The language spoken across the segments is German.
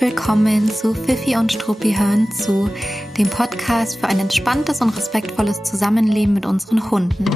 willkommen zu Fifi und Struppi hören zu, dem Podcast für ein entspanntes und respektvolles Zusammenleben mit unseren Hunden.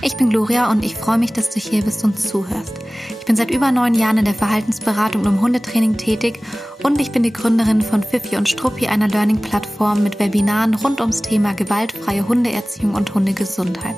Ich bin Gloria und ich freue mich, dass du hier bist und zuhörst. Ich bin seit über neun Jahren in der Verhaltensberatung und im Hundetraining tätig und ich bin die Gründerin von Fifi und Struppi, einer Learning-Plattform mit Webinaren rund ums Thema gewaltfreie Hundeerziehung und Hundegesundheit.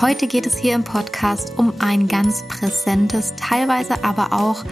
Heute geht es hier im Podcast um ein ganz präsentes, teilweise aber auch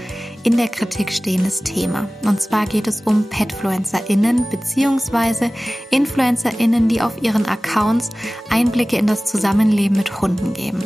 in der Kritik stehendes Thema. Und zwar geht es um PetfluencerInnen bzw. InfluencerInnen, die auf ihren Accounts Einblicke in das Zusammenleben mit Hunden geben.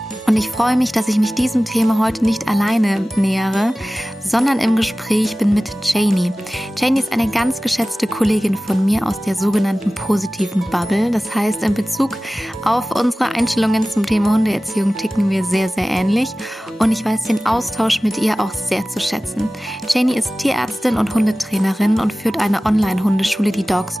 Und ich freue mich, dass ich mich diesem Thema heute nicht alleine nähere, sondern im Gespräch bin mit Janie. Janie ist eine ganz geschätzte Kollegin von mir aus der sogenannten positiven Bubble. Das heißt, in Bezug auf unsere Einstellungen zum Thema Hundeerziehung ticken wir sehr, sehr ähnlich. Und ich weiß den Austausch mit ihr auch sehr zu schätzen. Janie ist Tierärztin und Hundetrainerin und führt eine Online-Hundeschule, die Dogs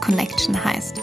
Connection heißt.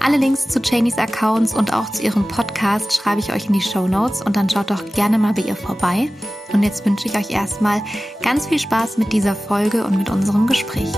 Alle Links zu Janies Accounts und auch zu ihrem Podcast schreibe ich euch in die Show Notes und dann schaut doch gerne mal bei ihr vorbei. Und jetzt wünsche ich euch erstmal ganz viel Spaß mit dieser Folge und mit unserem Gespräch.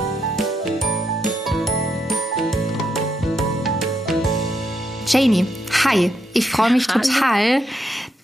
Janie, hi, ich freue mich Hallo. total,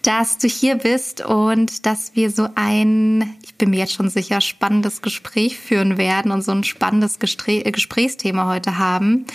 dass du hier bist und dass wir so ein, ich bin mir jetzt schon sicher, spannendes Gespräch führen werden und so ein spannendes Gespräch, Gesprächsthema heute haben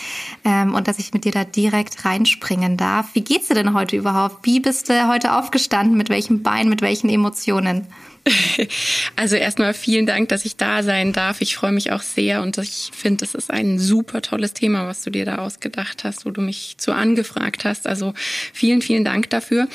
ähm, und dass ich mit dir da direkt reinspringen darf. Wie geht's dir denn heute überhaupt? Wie bist du heute aufgestanden? Mit welchem Bein? Mit welchen Emotionen? Also erstmal vielen Dank, dass ich da sein darf. Ich freue mich auch sehr und ich finde, es ist ein super tolles Thema, was du dir da ausgedacht hast, wo du mich zu angefragt hast. Also vielen, vielen Dank dafür.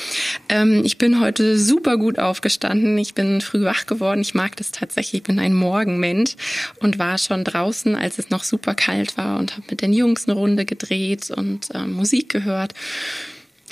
Ähm, ich bin heute super gut aufgestanden. Ich bin früh wach geworden. Ich mag das tatsächlich. Ich bin ein Morgenmensch und war schon draußen, als es noch super kalt war und habe mit den Jungs eine Runde gedreht und äh, Musik gehört.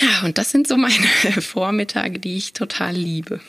Ja, und das sind so meine Vormittage, die ich total liebe.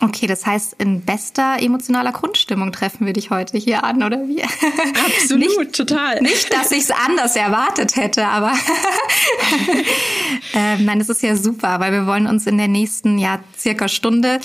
Okay, das heißt, in bester emotionaler Grundstimmung treffen wir dich heute hier an, oder wie? Absolut, nicht, total. Nicht, dass ich es anders erwartet hätte, aber ähm, nein, das ist ja super, weil wir wollen uns in der nächsten ja circa Stunde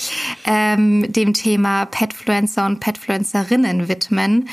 ähm, dem Thema Petfluencer und Petfluencerinnen widmen.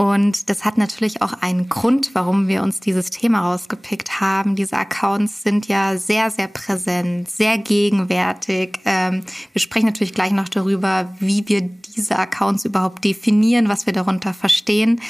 Und das hat natürlich auch einen Grund, warum wir uns dieses Thema rausgepickt haben. Diese Accounts sind ja sehr, sehr präsent, sehr gegenwärtig. Ähm, wir sprechen natürlich gleich noch darüber, wie wir diese Accounts überhaupt definieren, was wir darunter verstehen.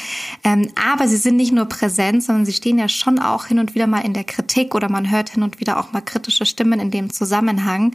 Ähm, aber sie sind nicht nur präsent, sondern sie stehen ja schon auch hin und wieder mal in der Kritik oder man hört hin und wieder auch mal kritische Stimmen in dem Zusammenhang.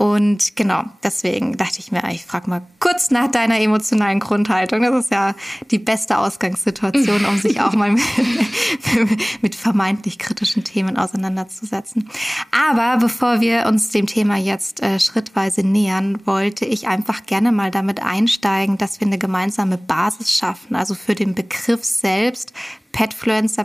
Und genau, deswegen dachte ich mir, ich frage mal kurz nach deiner emotionalen Grundhaltung. Das ist ja die beste Ausgangssituation, um sich auch mal mit, mit vermeintlich kritischen Themen auseinanderzusetzen. Aber bevor wir uns dem Thema jetzt äh, schrittweise nähern, wollte ich einfach gerne mal damit einsteigen, dass wir eine gemeinsame Basis schaffen. Also für den Begriff selbst, Petfluencer,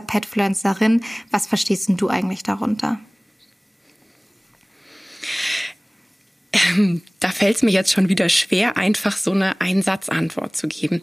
Petfluencerin. Was verstehst denn du eigentlich darunter? Ähm, da fällt es mir jetzt schon wieder schwer, einfach so eine Einsatzantwort zu geben.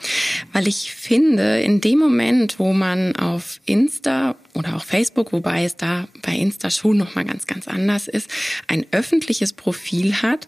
Weil ich finde, in dem Moment, wo man auf Insta oder auch Facebook, wobei es da bei Insta schon nochmal ganz, ganz anders ist, ein öffentliches Profil hat,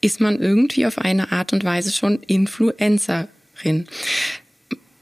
ist man irgendwie auf eine Art und Weise schon Influencerin.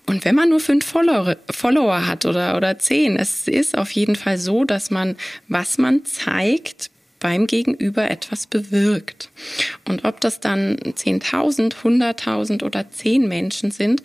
Und wenn man nur fünf Follower, Follower hat oder, oder zehn, es ist auf jeden Fall so, dass man, was man zeigt, beim Gegenüber etwas bewirkt. Und ob das dann 10.000, 100.000 oder 10 Menschen sind,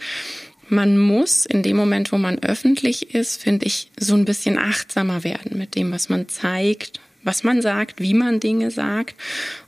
man muss in dem Moment, wo man öffentlich ist, finde ich, so ein bisschen achtsamer werden mit dem, was man zeigt, was man sagt, wie man Dinge sagt.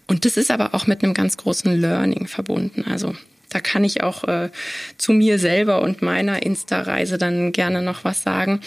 Und das ist aber auch mit einem ganz großen Learning verbunden. Also da kann ich auch äh, zu mir selber und meiner Insta-Reise dann gerne noch was sagen.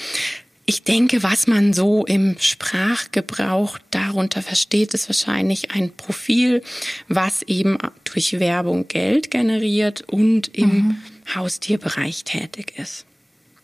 Ich denke, was man so im Sprachgebrauch darunter versteht, ist wahrscheinlich ein Profil, was eben durch Werbung Geld generiert und im mhm. Haustierbereich tätig ist.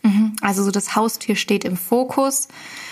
Mhm. Also so das Haustier steht im Fokus.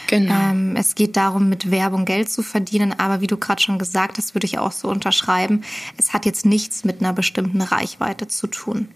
Genau. Ähm, es geht darum, mit Werbung Geld zu verdienen, aber wie du gerade schon gesagt hast, würde ich auch so unterschreiben. Es hat jetzt nichts mit einer bestimmten Reichweite zu tun.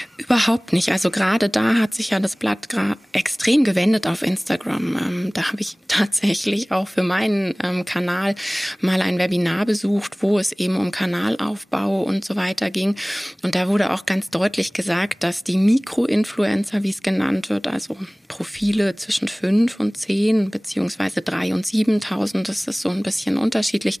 Überhaupt nicht. Also gerade da hat sich ja das Blatt extrem gewendet auf Instagram. Ähm, da habe ich tatsächlich auch für meinen ähm, Kanal mal ein Webinar besucht, wo es eben um Kanalaufbau und so weiter ging. Und da wurde auch ganz deutlich gesagt, dass die Mikroinfluencer, wie es genannt wird, also Profile zwischen fünf und zehn beziehungsweise drei und siebentausend, das ist so ein bisschen unterschiedlich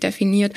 definiert,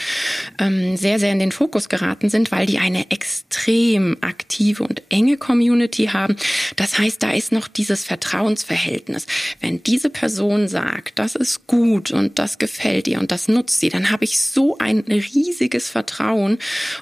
ähm, sehr, sehr in den Fokus geraten sind, weil die eine extrem aktive und enge Community haben. Das heißt, da ist noch dieses Vertrauensverhältnis. Wenn diese Person sagt, das ist gut und das gefällt ihr und das nutzt sie, dann habe ich so ein riesiges Vertrauen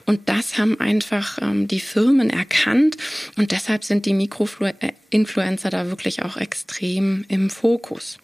und das haben einfach ähm, die Firmen erkannt und deshalb sind die Mikroinfluencer da wirklich auch extrem im Fokus.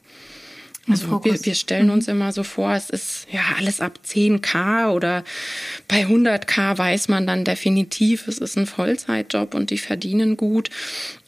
Also wir, wir stellen mhm. uns immer so vor, es ist ja alles ab 10k oder bei 100k weiß man dann definitiv, es ist ein Vollzeitjob und die verdienen gut.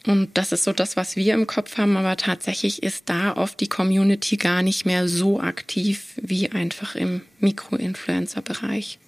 Und das ist so das, was wir im Kopf haben. Aber tatsächlich ist da oft die Community gar nicht mehr so aktiv wie einfach im Mikroinfluencer-Bereich.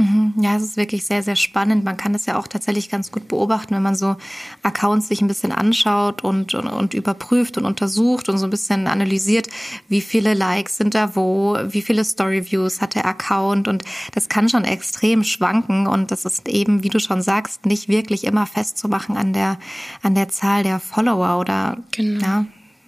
Mhm. Ja, es ist wirklich sehr, sehr spannend. Man kann das ja auch tatsächlich ganz gut beobachten, wenn man so Accounts sich ein bisschen anschaut und, und, und, überprüft und untersucht und so ein bisschen analysiert, wie viele Likes sind da wo, wie viele Storyviews hat der Account und das kann schon extrem schwanken und das ist eben, wie du schon sagst, nicht wirklich immer festzumachen an der, an der Zahl der Follower oder genau. ja,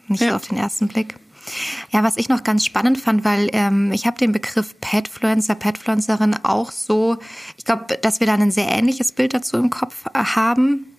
nicht ja. so auf den ersten Blick. Ja, was ich noch ganz spannend fand, weil ähm, ich habe den Begriff Petfluencer, Petfluencerin auch so, ich glaube, dass wir da ein sehr ähnliches Bild dazu im Kopf äh, haben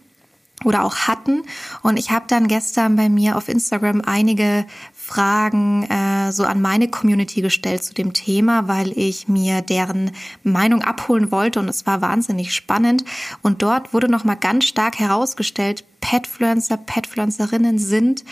oder auch hatten. Und ich habe dann gestern bei mir auf Instagram einige Fragen äh, so an meine Community gestellt zu dem Thema, weil ich mir deren Meinung abholen wollte und es war wahnsinnig spannend. Und dort wurde nochmal ganz stark herausgestellt, Petfluencer, Petfluencerinnen sind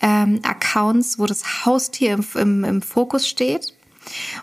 ähm, Accounts, wo das Haustier im, im, im Fokus steht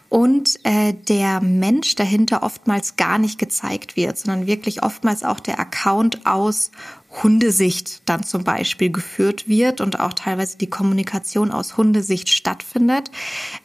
und äh, der Mensch dahinter oftmals gar nicht gezeigt wird, sondern wirklich oftmals auch der Account aus Hundesicht dann zum Beispiel geführt wird und auch teilweise die Kommunikation aus Hundesicht stattfindet.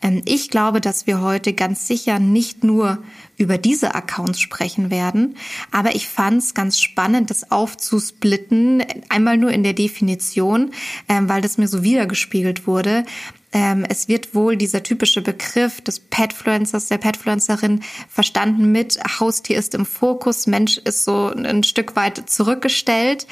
Ähm, ich glaube, dass wir heute ganz sicher nicht nur über diese Accounts sprechen werden, aber ich fand es ganz spannend, das aufzusplitten, einmal nur in der Definition, ähm, weil das mir so wiedergespiegelt wurde, es wird wohl dieser typische Begriff des Petfluencers, der Petfluencerin verstanden mit Haustier ist im Fokus, Mensch ist so ein Stück weit zurückgestellt,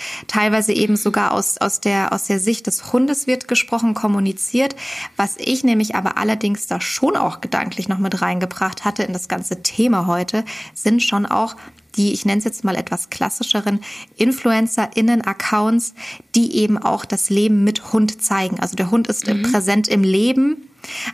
teilweise eben sogar aus, aus, der, aus der Sicht des Hundes wird gesprochen, kommuniziert. Was ich nämlich aber allerdings da schon auch gedanklich noch mit reingebracht hatte in das ganze Thema heute, sind schon auch die, ich nenne es jetzt mal etwas klassischeren InfluencerInnen-Accounts, die eben auch das Leben mit Hund zeigen. Also der Hund ist mhm. präsent im Leben,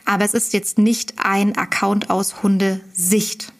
aber es ist jetzt nicht ein Account aus Hundesicht.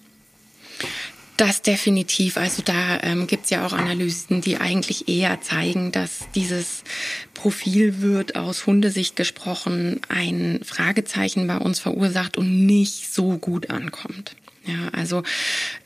Das definitiv. Also da ähm, gibt es ja auch Analysen, die eigentlich eher zeigen, dass dieses Profil wird aus Hundesicht gesprochen ein Fragezeichen bei uns verursacht und nicht so gut ankommt. Ja, also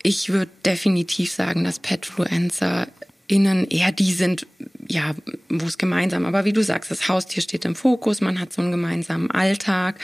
ich würde definitiv sagen, dass Petfluencer innen eher die sind, ja, wo es gemeinsam, aber wie du sagst, das Haustier steht im Fokus, man hat so einen gemeinsamen Alltag,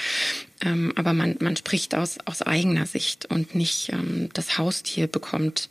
ähm, aber man, man spricht aus, aus eigener Sicht und nicht ähm, das Haustier bekommt,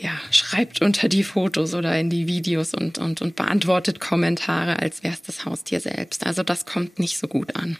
ja, schreibt unter die Fotos oder in die Videos und, und, und beantwortet Kommentare, als wäre es das Haustier selbst. Also das kommt nicht so gut an.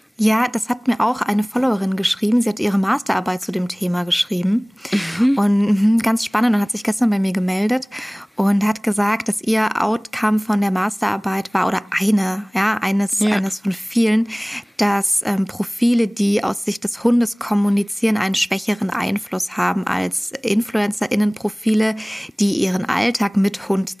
Ja, das hat mir auch eine Followerin geschrieben. Sie hat ihre Masterarbeit zu dem Thema geschrieben. Mhm. Und mhm, ganz spannend und hat sich gestern bei mir gemeldet und hat gesagt, dass ihr Outcome von der Masterarbeit war oder eine, ja, eines, ja. eines von vielen, dass ähm, Profile, die aus Sicht des Hundes kommunizieren, einen schwächeren Einfluss haben als InfluencerInnen-Profile, die ihren Alltag mit Hund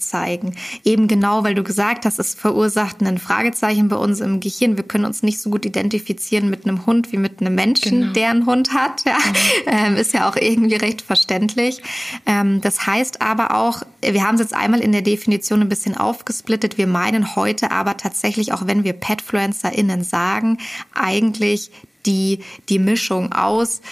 zeigen. Eben genau, weil du gesagt hast, es verursacht ein Fragezeichen bei uns im Gehirn. Wir können uns nicht so gut identifizieren mit einem Hund wie mit einem Menschen, genau. der einen Hund hat. Ja. Mhm. Ähm, ist ja auch irgendwie recht verständlich. Ähm, das heißt aber auch, wir haben es jetzt einmal in der Definition ein bisschen aufgesplittet. Wir meinen heute aber tatsächlich, auch wenn wir PetfluencerInnen sagen, eigentlich die, die Mischung aus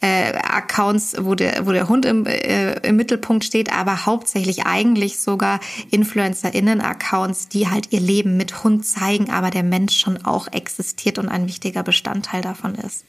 äh, Accounts, wo der, wo der Hund im, äh, im Mittelpunkt steht, aber hauptsächlich eigentlich sogar InfluencerInnen-Accounts, die halt ihr Leben mit Hund zeigen, aber der Mensch schon auch existiert und ein wichtiger Bestandteil davon ist.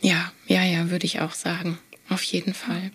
Ja, ja, ja, würde ich auch sagen. Auf jeden Fall.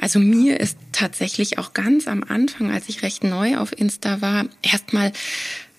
Also mir ist tatsächlich auch ganz am Anfang, als ich recht neu auf Insta war, erstmal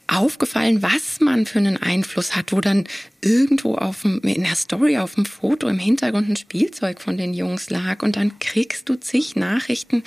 aufgefallen, was man für einen Einfluss hat, wo dann irgendwo auf dem, in der Story auf dem Foto im Hintergrund ein Spielzeug von den Jungs lag und dann kriegst du zig Nachrichten.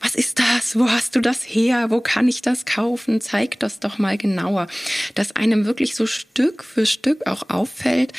Was ist das? Wo hast du das her? Wo kann ich das kaufen? Zeig das doch mal genauer. Dass einem wirklich so Stück für Stück auch auffällt,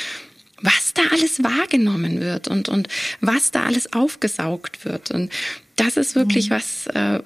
was da alles wahrgenommen wird und, und was da alles aufgesaugt wird. Und das ist wirklich mhm. was, äh,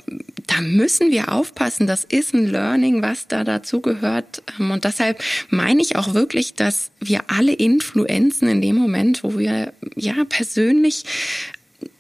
da müssen wir aufpassen. Das ist ein Learning, was da dazu gehört. Ähm, und deshalb meine ich auch wirklich, dass wir alle Influenzen in dem Moment, wo wir ja persönlich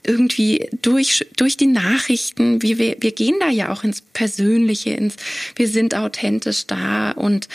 irgendwie durch, durch die Nachrichten, wie wir, wir gehen da ja auch ins Persönliche, ins, wir sind authentisch da und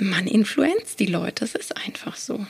man influenzt die Leute. Es ist einfach so.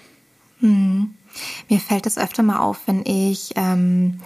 Mhm. Mir fällt es öfter mal auf, wenn ich ähm,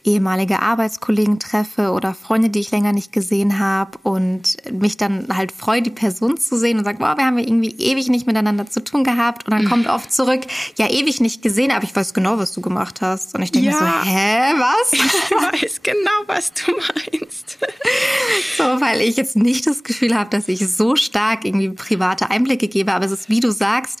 ehemalige Arbeitskollegen treffe oder Freunde, die ich länger nicht gesehen habe und mich dann halt freue, die Person zu sehen und sage, boah, wir haben irgendwie ewig nicht miteinander zu tun gehabt und dann kommt mhm. oft zurück, ja, ewig nicht gesehen, aber ich weiß genau, was du gemacht hast. Und ich denke ja. so, hä, was? Ich weiß genau, was du meinst. so, weil ich jetzt nicht das Gefühl habe, dass ich so stark irgendwie private Einblicke gebe, aber es ist, wie du sagst,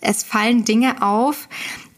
es fallen Dinge auf,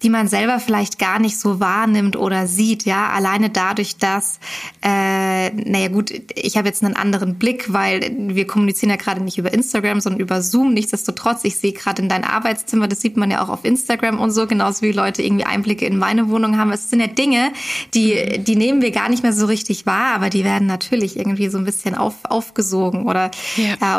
die man selber vielleicht gar nicht so wahrnimmt oder sieht, ja, alleine dadurch, dass, äh, naja gut, ich habe jetzt einen anderen Blick, weil wir kommunizieren ja gerade nicht über Instagram, sondern über Zoom. Nichtsdestotrotz, ich sehe gerade in dein Arbeitszimmer, das sieht man ja auch auf Instagram und so, genauso wie Leute irgendwie Einblicke in meine Wohnung haben. Es sind ja Dinge, die, die nehmen wir gar nicht mehr so richtig wahr, aber die werden natürlich irgendwie so ein bisschen auf, aufgesogen oder, ja. ja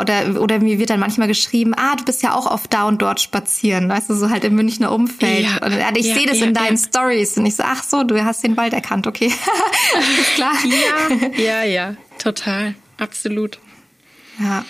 oder, oder mir wird dann manchmal geschrieben, ah, du bist ja auch oft da und dort spazieren, weißt du, so halt im Münchner Umfeld. Ja. Und, ich ja, sehe das ja, in deinen ja. Stories und ich so, ach so, du hast den Wald erkannt, okay. ist klar. Ja, ja, ja, total, absolut. Ja,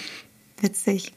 witzig.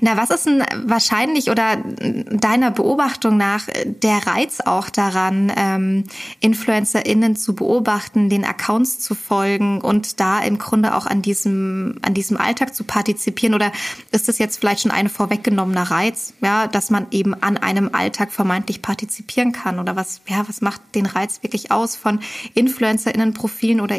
Na, was ist denn wahrscheinlich oder deiner Beobachtung nach der Reiz auch daran, ähm, InfluencerInnen zu beobachten, den Accounts zu folgen und da im Grunde auch an diesem, an diesem Alltag zu partizipieren? Oder ist das jetzt vielleicht schon ein vorweggenommener Reiz, ja, dass man eben an einem Alltag vermeintlich partizipieren kann? Oder was, ja, was macht den Reiz wirklich aus von InfluencerInnen-Profilen oder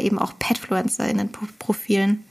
eben auch Petfluencer*innen-Profilen?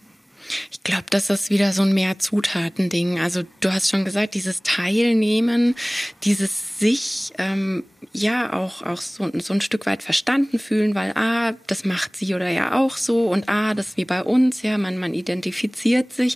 Ich glaube, das ist wieder so ein mehr Zutaten-Ding. Also du hast schon gesagt, dieses Teilnehmen, dieses sich ähm, ja auch, auch so, so ein Stück weit verstanden fühlen, weil ah, das macht sie oder ja auch so und ah, das ist wie bei uns, ja, man, man identifiziert sich.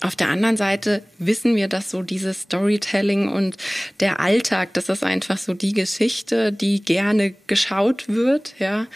Auf der anderen Seite wissen wir, dass so dieses Storytelling und der Alltag, das ist einfach so die Geschichte, die gerne geschaut wird, ja.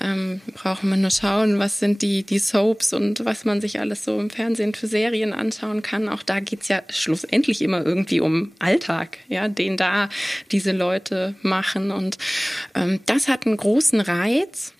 Ähm, brauchen wir nur schauen, was sind die, die Soaps und was man sich alles so im Fernsehen für Serien anschauen kann. Auch da geht's ja schlussendlich immer irgendwie um Alltag, ja, den da diese Leute machen machen. Und ähm, das hat einen großen Reiz.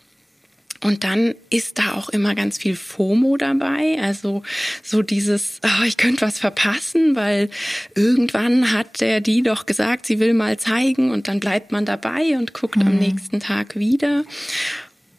Und dann ist da auch immer ganz viel FOMO dabei. Also so dieses, oh, ich könnte was verpassen, weil irgendwann hat der die doch gesagt, sie will mal zeigen und dann bleibt man dabei und guckt mhm. am nächsten Tag wieder.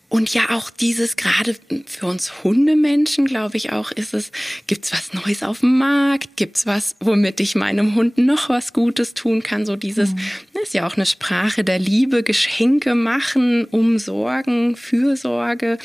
Und ja, auch dieses, gerade für uns Hundemenschen, glaube ich auch, ist es, gibt's was Neues auf dem Markt? Gibt's was, womit ich meinem Hund noch was Gutes tun kann? So dieses, mhm. ist ja auch eine Sprache der Liebe, Geschenke machen, umsorgen, Fürsorge.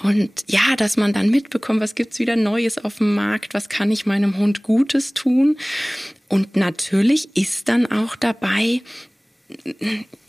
Und ja, dass man dann mitbekommt, was gibt's wieder Neues auf dem Markt? Was kann ich meinem Hund Gutes tun? Und natürlich ist dann auch dabei,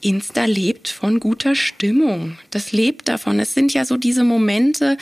Insta lebt von guter Stimmung. Das lebt davon. Es sind ja so diese Momente,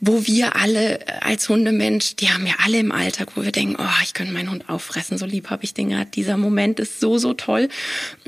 wo wir alle als Hundemensch, die haben ja alle im Alltag, wo wir denken, oh, ich könnte meinen Hund auffressen, so lieb habe ich den gerade. Dieser Moment ist so, so toll.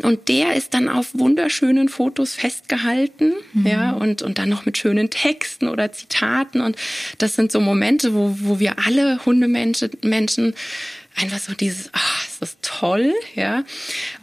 Und der ist dann auf wunderschönen Fotos festgehalten, mhm. ja, und, und dann noch mit schönen Texten oder Zitaten. Und das sind so Momente, wo, wo wir alle Hundemenschen Menschen einfach so dieses, ach, ist das toll, ja.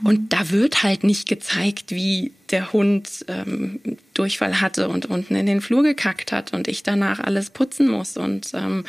Und da wird halt nicht gezeigt, wie der Hund ähm, Durchfall hatte und unten in den Flur gekackt hat und ich danach alles putzen muss. Und ähm,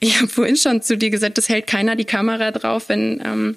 ich habe vorhin schon zu dir gesagt, das hält keiner die Kamera drauf, wenn ähm,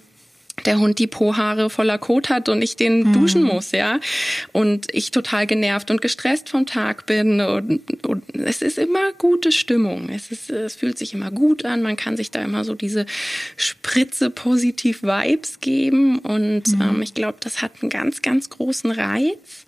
der Hund die Pohaare voller Kot hat und ich den mhm. duschen muss, ja. Und ich total genervt und gestresst vom Tag bin. Und, und, es ist immer gute Stimmung. Es, ist, es fühlt sich immer gut an. Man kann sich da immer so diese Spritze positiv Vibes geben. Und mhm. ähm, ich glaube, das hat einen ganz, ganz großen Reiz.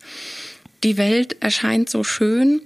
die Welt erscheint so schön.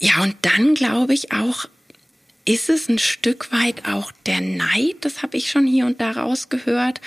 Ja, und dann glaube ich auch, ist es ein Stück weit auch der Neid, das habe ich schon hier und da rausgehört,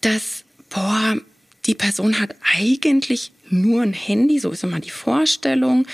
dass, boah, die Person hat eigentlich nur ein Handy, so ist immer die Vorstellung,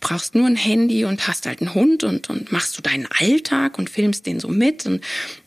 brauchst nur ein Handy und hast halt einen Hund und, und machst du deinen Alltag und filmst den so mit. Und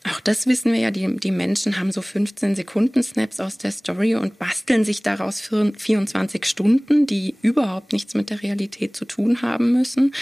auch das wissen wir ja, die, die Menschen haben so 15 Sekunden Snaps aus der Story und basteln sich daraus für 24 Stunden, die überhaupt nichts mit der Realität zu tun haben müssen.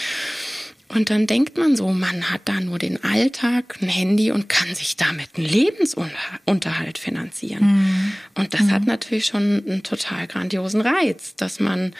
Und dann denkt man so, man hat da nur den Alltag, ein Handy und kann sich damit einen Lebensunterhalt finanzieren. Mhm. Und das mhm. hat natürlich schon einen total grandiosen Reiz, dass man,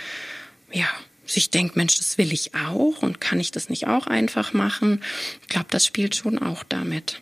ja, sich denkt, Mensch, das will ich auch und kann ich das nicht auch einfach machen? Ich glaube, das spielt schon auch damit.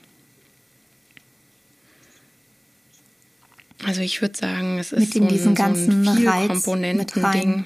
Also ich würde sagen, es ist mit so ein, ganzen so ein Reiz Komponenten-Ding.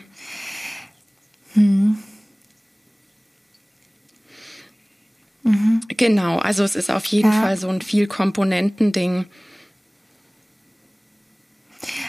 Hm. Mhm. Genau, also es ist auf jeden ja. Fall so ein viel Komponenten-Ding.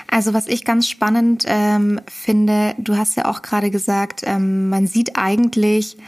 Also was ich ganz spannend ähm, finde, du hast ja auch gerade gesagt, ähm, man sieht eigentlich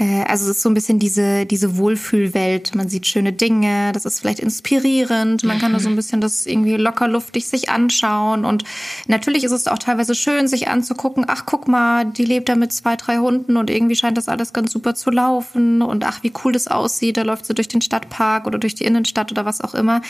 also es ist so ein bisschen diese, diese Wohlfühlwelt. Man sieht schöne Dinge, das ist vielleicht inspirierend, man kann da so ein bisschen das irgendwie lockerluftig sich anschauen. Und natürlich ist es auch teilweise schön, sich anzugucken, ach guck mal, die lebt da mit zwei, drei Hunden und irgendwie scheint das alles ganz super zu laufen. Und ach, wie cool das aussieht, da läuft sie durch den Stadtpark oder durch die Innenstadt oder was auch immer.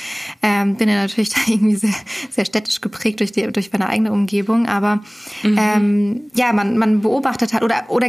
Ähm, bin ja natürlich da irgendwie sehr, sehr städtisch geprägt durch, die, durch meine eigene Umgebung. Aber mhm. ähm, ja, man, man beobachtet halt oder, oder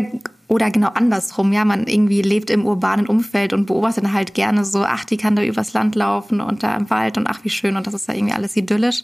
oder genau andersrum, ja, man irgendwie lebt im urbanen Umfeld und beobachtet halt gerne so, ach, die kann da übers Land laufen und da im Wald und ach, wie schön und das ist ja irgendwie alles idyllisch.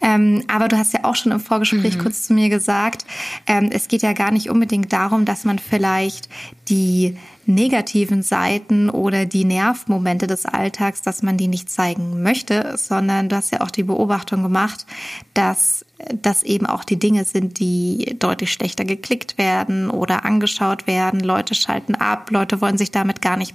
Ähm, aber du hast ja auch schon im Vorgespräch mhm. kurz zu mir gesagt, ähm, es geht ja gar nicht unbedingt darum, dass man vielleicht die negativen Seiten oder die Nervmomente des Alltags, dass man die nicht zeigen möchte, sondern du hast ja auch die Beobachtung gemacht, dass das eben auch die Dinge sind, die deutlich schlechter geklickt werden oder angeschaut werden. Leute schalten ab, Leute wollen sich damit gar nicht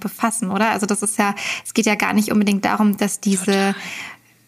befassen, oder? Also das ist ja, es geht ja gar nicht unbedingt darum, dass diese Total.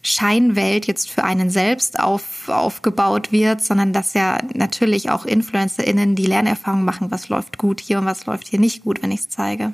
Scheinwelt jetzt für einen selbst auf, aufgebaut wird, sondern dass ja natürlich auch InfluencerInnen die Lernerfahrung machen, was läuft gut hier und was läuft hier nicht gut, wenn ich es zeige.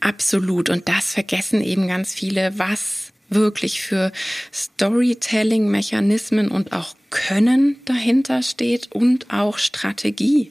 Absolut. Und das vergessen eben ganz viele, was wirklich für Storytelling-Mechanismen und auch Können dahinter steht und auch Strategie.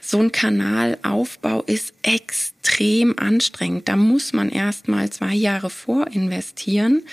So ein Kanalaufbau ist extrem anstrengend. Da muss man erst mal zwei Jahre vorinvestieren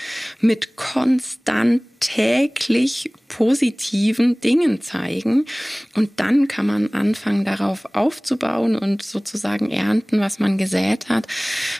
mit konstant täglich positiven Dingen zeigen. Und dann kann man anfangen, darauf aufzubauen und sozusagen ernten, was man gesät hat.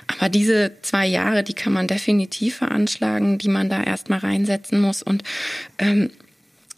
Aber diese zwei Jahre, die kann man definitiv veranschlagen, die man da erstmal reinsetzen muss. Und ähm,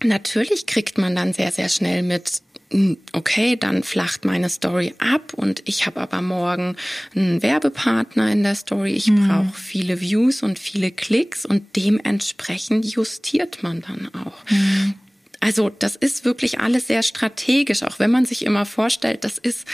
Natürlich kriegt man dann sehr, sehr schnell mit, hm, okay, dann flacht meine Story ab und ich habe aber morgen einen Werbepartner in der Story. Ich mhm. brauche viele Views und viele Klicks und dementsprechend justiert man dann auch. Mhm. Also das ist wirklich alles sehr strategisch, auch wenn man sich immer vorstellt, das ist,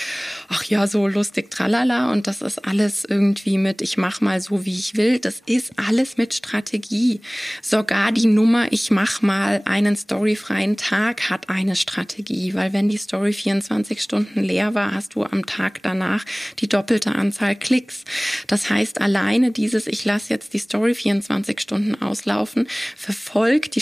ach ja, so lustig, tralala und das ist alles irgendwie mit, ich mach mal so, wie ich will. Das ist alles mit Strategie. Sogar die Nummer, ich mach mal einen storyfreien Tag, hat eine Strategie, weil wenn die Story 24 Stunden leer war, hast du am Tag danach die doppelte Anzahl Klicks. Das heißt, alleine dieses, ich lasse jetzt die Story 24 Stunden auslaufen, verfolgt die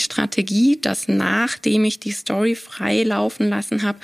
Strategie, dass nachdem nachdem ich die Story frei laufen lassen habe,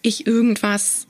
ich irgendwas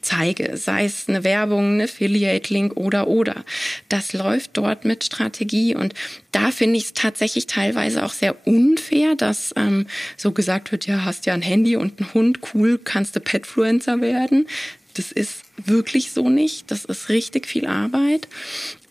zeige, sei es eine Werbung, ein Affiliate-Link oder oder. Das läuft dort mit Strategie und da finde ich es tatsächlich teilweise auch sehr unfair, dass ähm, so gesagt wird, ja, hast ja ein Handy und einen Hund, cool, kannst du Petfluencer werden. Das ist wirklich so nicht. Das ist richtig viel Arbeit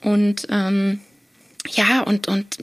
und ähm, ja, und, und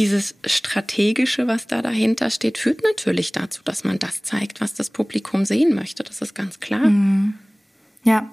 dieses Strategische, was da dahinter steht, führt natürlich dazu, dass man das zeigt, was das Publikum sehen möchte. Das ist ganz klar. Mhm. Ja,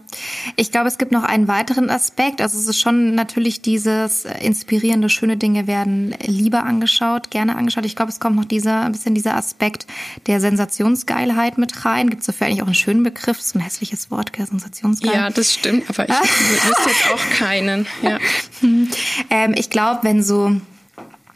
ich glaube, es gibt noch einen weiteren Aspekt. Also es ist schon natürlich dieses inspirierende, schöne Dinge werden lieber angeschaut, gerne angeschaut. Ich glaube, es kommt noch dieser, ein bisschen dieser Aspekt der Sensationsgeilheit mit rein. Gibt es dafür eigentlich auch einen schönen Begriff? So ein hässliches Wort, gell? Sensationsgeil. Ja, das stimmt, aber ich wüsste jetzt auch keinen. Ja. ähm, ich glaube, wenn so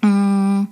嗯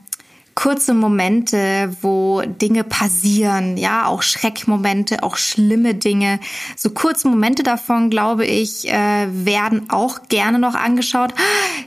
kurze Momente, wo Dinge passieren, ja, auch Schreckmomente, auch schlimme Dinge. So kurze Momente davon, glaube ich, äh, werden auch gerne noch angeschaut.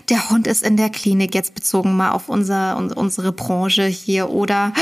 Der Hund ist in der Klinik, jetzt bezogen mal auf unser, unsere Branche hier. Oder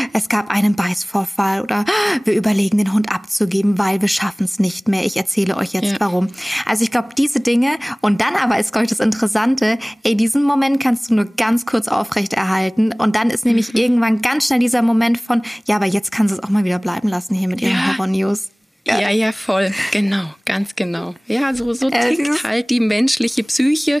es gab einen Beißvorfall oder wir überlegen, den Hund abzugeben, weil wir schaffen es nicht mehr. Ich erzähle euch jetzt ja. warum. Also ich glaube, diese Dinge und dann aber ist, glaube ich, das Interessante, ey, diesen Moment kannst du nur ganz kurz aufrechterhalten und dann ist nämlich irgendwann ganz schnell dieser Moment von, ja, aber jetzt kannst du es auch mal wieder bleiben lassen hier mit ihren ja. Horror-News. Ja. ja, ja, voll. Genau, ganz genau. Ja, so, so tickt halt die menschliche Psyche.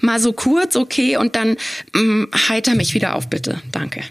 Mal so kurz, okay, und dann mh, mm, heiter mich wieder auf, bitte. Danke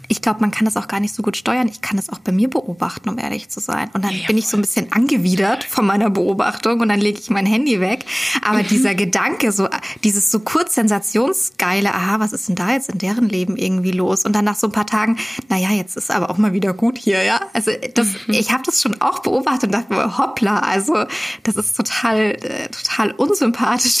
ich glaube, man kann das auch gar nicht so gut steuern. Ich kann das auch bei mir beobachten, um ehrlich zu sein. Und dann ja, bin ich so ein bisschen angewidert von meiner Beobachtung und dann lege ich mein Handy weg. Aber mhm. dieser Gedanke, so dieses so kurz sensationsgeile, aha, was ist denn da jetzt in deren Leben irgendwie los? Und dann nach so ein paar Tagen, naja, jetzt ist aber auch mal wieder gut hier, ja. Also das, mhm. ich habe das schon auch beobachtet und dachte mir, hoppla, also das ist total, äh, total unsympathisch,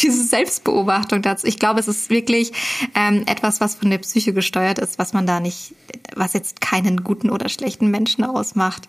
diese Selbstbeobachtung dazu. Ich glaube, es ist wirklich ähm, etwas, was von der Psyche gesteuert ist, was man da nicht was jetzt keinen guten oder schlechten Menschen ausmacht.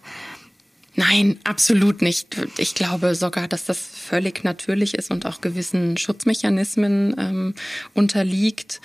Nein, absolut nicht. Ich glaube sogar, dass das völlig natürlich ist und auch gewissen Schutzmechanismen ähm, unterliegt.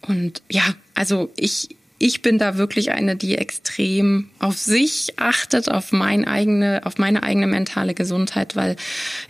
Und ja, also ich, ich bin da wirklich eine, die extrem auf sich achtet, auf mein eigene, auf meine eigene mentale Gesundheit, weil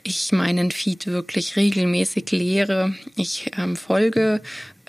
ich meinen Feed wirklich regelmäßig lehre. Ich ähm, folge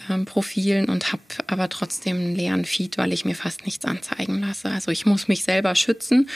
ähm, Profilen und habe aber trotzdem einen leeren Feed, weil ich mir fast nichts anzeigen lasse. Also ich muss mich selber schützen,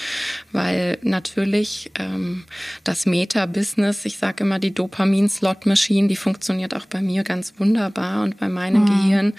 weil natürlich ähm, das Meta-Business, ich sage immer die Dopamin-Slot-Machine, die funktioniert auch bei mir ganz wunderbar und bei meinem mhm. Gehirn.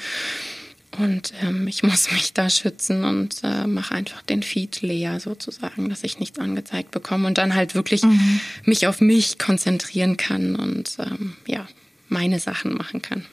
Und ähm, ich muss mich da schützen und äh, mache einfach den Feed leer sozusagen, dass ich nichts angezeigt bekomme und dann halt wirklich mhm. mich auf mich konzentrieren kann und ähm, ja, meine Sachen machen kann.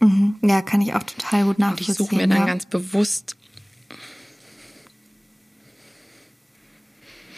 Mhm. Ja, kann ich auch total gut nachvollziehen. Und ich suche mir dann ja. ganz bewusst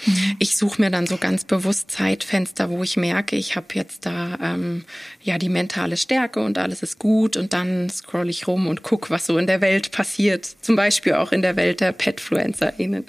mhm. Ich suche mir dann so ganz bewusst Zeitfenster, wo ich merke, ich habe jetzt da ähm, ja die mentale Stärke und alles ist gut und dann scroll ich rum und gucke, was so in der Welt passiert. Zum Beispiel auch in der Welt der PetfluencerInnen.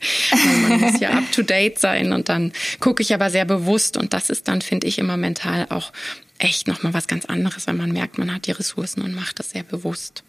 man muss ja up to date sein und dann gucke ich aber sehr bewusst und das ist dann, finde ich, immer mental auch echt nochmal was ganz anderes, wenn man merkt, man hat die Ressourcen und macht das sehr bewusst.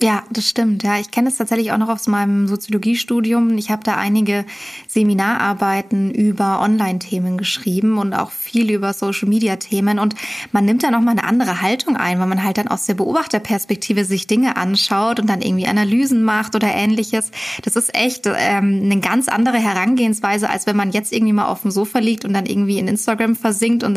Ja, das stimmt. Ja, ich kenne es tatsächlich auch noch aus meinem Soziologiestudium. Ich habe da einige Seminararbeiten über Online-Themen geschrieben und auch viel über Social-Media-Themen. Und man nimmt da nochmal eine andere Haltung ein, weil man halt dann aus der Beobachterperspektive sich Dinge anschaut und dann irgendwie Analysen macht oder ähnliches. Das ist echt ähm, eine ganz andere Herangehensweise, als wenn man jetzt irgendwie mal auf dem Sofa liegt und dann irgendwie in Instagram versinkt und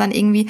dann irgendwie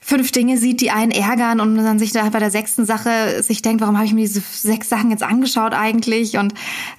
fünf Dinge sieht, die einen ärgern und dann sich da bei der sechsten Sache sich denkt, warum habe ich mir diese sechs Sachen jetzt angeschaut eigentlich? Und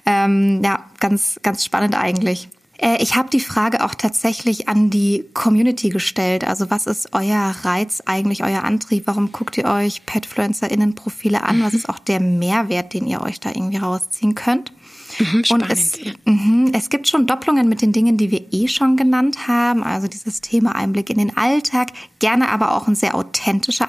ähm, ja, ganz, ganz spannend eigentlich. Äh, ich habe die Frage auch tatsächlich an die Community gestellt. Also was ist euer Reiz eigentlich, euer Antrieb? Warum guckt ihr euch Petfluencer-Innen-Profile an? Was ist auch der Mehrwert, den ihr euch da irgendwie rausziehen könnt? Mhm, und es, mh, es gibt schon Doppelungen mit den Dingen, die wir eh schon genannt haben. Also dieses Thema Einblick in den Alltag, gerne aber auch ein sehr authentischer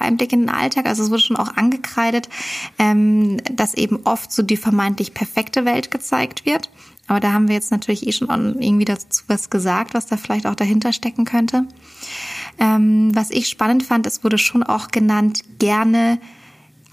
Einblick in den Alltag. Also es wurde schon auch angekreidet, ähm, dass eben oft so die vermeintlich perfekte Welt gezeigt wird. Aber da haben wir jetzt natürlich eh schon irgendwie dazu was gesagt, was da vielleicht auch dahinter stecken könnte. Ähm, was ich spannend fand, es wurde schon auch genannt, gerne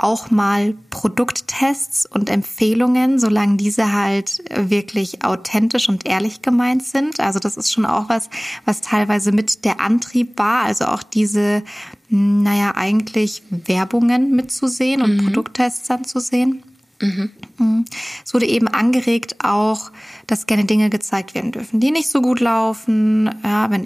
auch mal Produkttests und Empfehlungen, solange diese halt wirklich authentisch und ehrlich gemeint sind. Also das ist schon auch was, was teilweise mit der Antrieb war, also auch diese, naja, eigentlich Werbungen mitzusehen und mhm. Produkttests dann zu sehen. Mhm. mhm. Es wurde eben angeregt auch, dass gerne Dinge gezeigt werden dürfen, die nicht so gut laufen, ja, wenn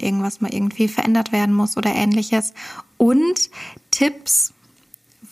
irgendwas mal irgendwie verändert werden muss oder ähnliches. Und Tipps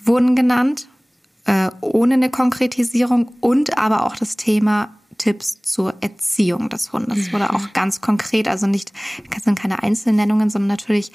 wurden genannt, äh, ohne eine Konkretisierung und aber auch das Thema Tipps zur Erziehung des Hundes. wurde auch ganz konkret, also nicht, das sind keine Einzelnennungen, sondern natürlich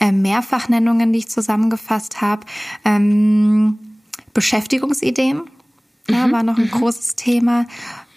äh, Mehrfachnennungen, die ich zusammengefasst habe. Ähm, Beschäftigungsideen ja, mhm. war noch ein mhm. großes Thema.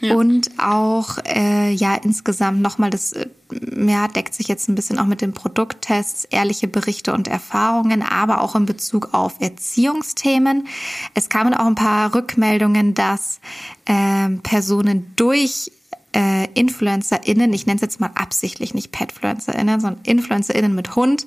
Ja. Und auch äh, ja insgesamt nochmal das äh, ja, deckt sich jetzt ein bisschen auch mit den Produkttests, ehrliche Berichte und Erfahrungen, aber auch in Bezug auf Erziehungsthemen. Es kamen auch ein paar Rückmeldungen, dass äh, Personen durch äh, InfluencerInnen, ich nenne es jetzt mal absichtlich nicht PetfluencerInnen, sondern InfluencerInnen mit Hund,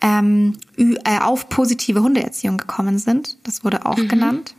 ähm, äh, auf positive Hundeerziehung gekommen sind. Das wurde auch mhm. genannt.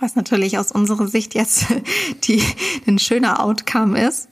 Was natürlich aus unserer Sicht jetzt die, ein schöner Outcome ist.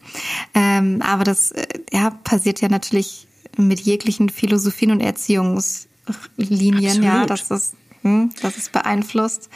Ähm, aber das äh, ja, passiert ja natürlich mit jeglichen Philosophien und Erziehungslinien, Absolut. ja, dass das hm, das ist beeinflusst.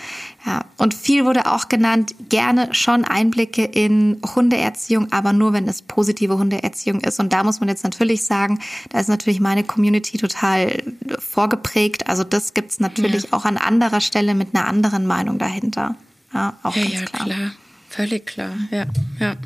Ja. Und viel wurde auch genannt, gerne schon Einblicke in Hundeerziehung, aber nur wenn es positive Hundeerziehung ist. Und da muss man jetzt natürlich sagen, da ist natürlich meine Community total vorgeprägt. Also das gibt's natürlich ja. auch an anderer Stelle mit einer anderen Meinung dahinter. Ja, auch ja, ganz klar. klar. Völlig klar, ja, ja.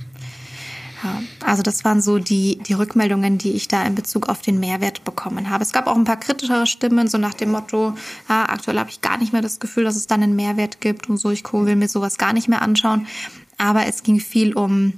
Ja, also das waren so die, die Rückmeldungen, die ich da in Bezug auf den Mehrwert bekommen habe. Es gab auch ein paar kritischere Stimmen, so nach dem Motto, ja, aktuell habe ich gar nicht mehr das Gefühl, dass es dann einen Mehrwert gibt und so, ich will mir sowas gar nicht mehr anschauen. Aber es ging viel um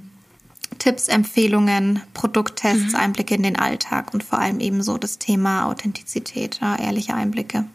Tipps, Empfehlungen, Produkttests, mhm. Einblicke in den Alltag und vor allem eben so das Thema Authentizität, ja, ehrliche Einblicke.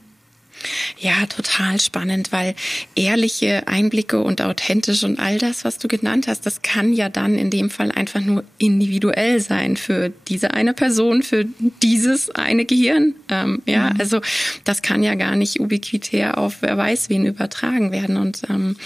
Ja, total spannend, weil ehrliche Einblicke und authentisch und all das, was du genannt hast, das kann ja dann in dem Fall einfach nur individuell sein für diese eine Person, für dieses eine Gehirn. Ähm, ja, mhm. also das kann ja gar nicht ubiquitär auf wer weiß wen übertragen werden. Und ähm,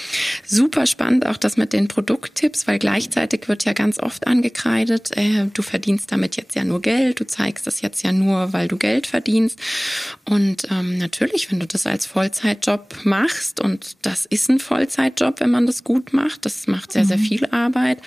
super spannend auch das mit den Produkttipps, weil gleichzeitig wird ja ganz oft angekreidet, äh, du verdienst damit jetzt ja nur Geld, du zeigst das jetzt ja nur, weil du Geld verdienst. Und ähm, natürlich, wenn du das als Vollzeitjob machst, und das ist ein Vollzeitjob, wenn man das gut macht, das macht sehr, sehr mhm. viel Arbeit,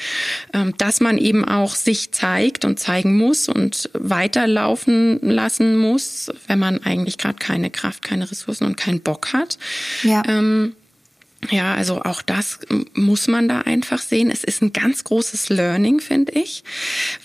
ähm, dass man eben auch sich zeigt und zeigen muss und weiterlaufen lassen muss, wenn man eigentlich gerade keine Kraft, keine Ressourcen und keinen Bock hat. Ja. Ähm, ja, also auch das muss man da einfach sehen. Es ist ein ganz großes Learning, finde ich,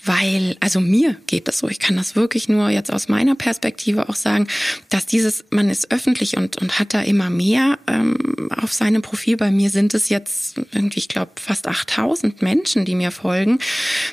weil, also mir geht das so. Ich kann das wirklich nur jetzt aus meiner Perspektive auch sagen, dass dieses, man ist öffentlich und, und hat da immer mehr ähm, auf seinem Profil. Bei mir sind es jetzt irgendwie, ich glaube, fast 8000 Menschen, die mir folgen.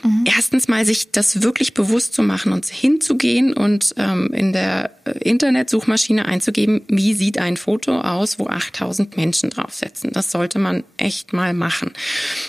Mhm. Erstens mal sich das wirklich bewusst zu machen und hinzugehen und ähm, in der Internetsuchmaschine einzugeben, wie sieht ein Foto aus, wo 8000 Menschen draufsetzen setzen. Das sollte man echt mal machen.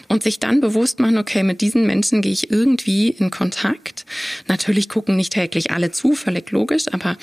Und sich dann bewusst machen, okay, mit diesen Menschen gehe ich irgendwie in Kontakt. Natürlich gucken nicht täglich alle zu, völlig logisch, aber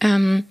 ähm,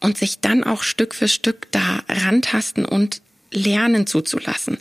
und sich dann auch Stück für Stück da rantasten und lernen zuzulassen.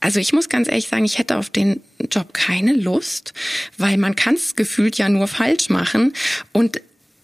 Also ich muss ganz ehrlich sagen, ich hätte auf den Job keine Lust, weil man kann es gefühlt ja nur falsch machen und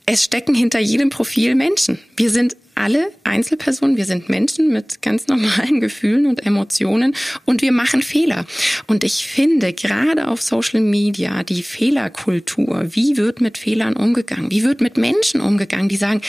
es stecken hinter jedem Profil Menschen. Wir sind alle Einzelpersonen, wir sind Menschen mit ganz normalen Gefühlen und Emotionen und wir machen Fehler. Und ich finde gerade auf Social Media die Fehlerkultur, wie wird mit Fehlern umgegangen? Wie wird mit Menschen umgegangen, die sagen,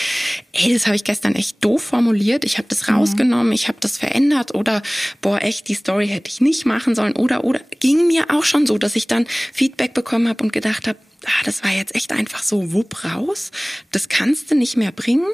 ey, das habe ich gestern echt doof formuliert, ich habe das mhm. rausgenommen, ich habe das verändert oder boah, echt, die Story hätte ich nicht machen sollen oder oder ging mir auch schon so, dass ich dann Feedback bekommen habe und gedacht habe, ah, das war jetzt echt einfach so wupp raus. Das kannst du nicht mehr bringen.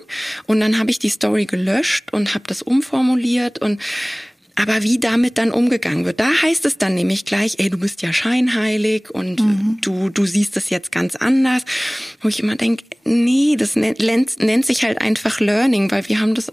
Und dann habe ich die Story gelöscht und habe das umformuliert und aber wie damit dann umgegangen wird, da heißt es dann nämlich gleich, ey, du bist ja scheinheilig und mhm. du, du siehst das jetzt ganz anders. Wo ich immer denke, nee, das nennt, nennt sich halt einfach Learning, weil wir haben das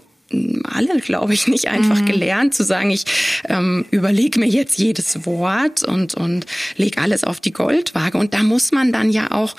alle, glaube ich, nicht einfach mhm. gelernt zu sagen, ich ähm, überlege mir jetzt jedes Wort und, und lege alles auf die Goldwaage. Und da muss man dann ja auch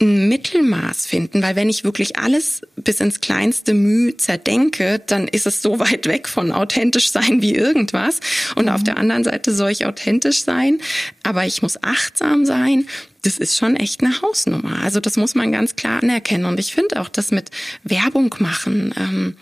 ein Mittelmaß finden, weil wenn ich wirklich alles bis ins kleinste Mühe zerdenke, dann ist es so weit weg von authentisch sein wie irgendwas. Und mhm. auf der anderen Seite soll ich authentisch sein, aber ich muss achtsam sein. Das ist schon echt eine Hausnummer. Also das muss man ganz klar anerkennen. Und ich finde auch das mit Werbung machen. Ähm,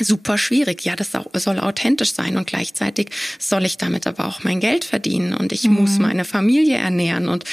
super schwierig. Ja, das soll authentisch sein und gleichzeitig soll ich damit aber auch mein Geld verdienen und ich mhm. muss meine Familie ernähren und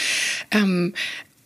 ähm,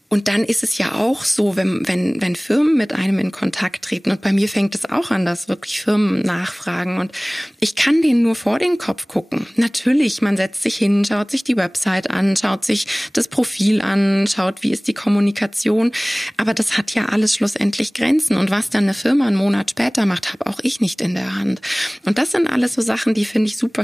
und dann ist es ja auch so, wenn, wenn, wenn Firmen mit einem in Kontakt treten, und bei mir fängt es auch an, dass wirklich Firmen nachfragen. Und ich kann denen nur vor den Kopf gucken. Natürlich, man setzt sich hin, schaut sich die Website an, schaut sich das Profil an, schaut, wie ist die Kommunikation. Aber das hat ja alles schlussendlich Grenzen. Und was dann eine Firma einen Monat später macht, habe auch ich nicht in der Hand. Und das sind alles so Sachen, die finde ich super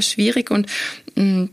schwierig und mh, mm,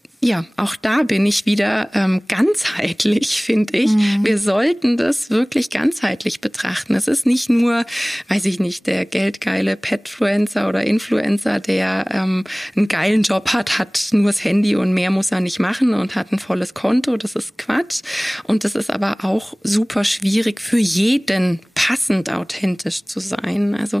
Ja, auch da bin ich wieder ähm, ganzheitlich, finde ich. Mhm. Wir sollten das wirklich ganzheitlich betrachten. Es ist nicht nur, weiß ich nicht, der geldgeile Petfluencer oder Influencer, der ähm, einen geilen Job hat, hat nur das Handy und mehr muss er nicht machen und hat ein volles Konto. Das ist Quatsch. Und das ist aber auch super schwierig für jeden passend authentisch zu sein. Also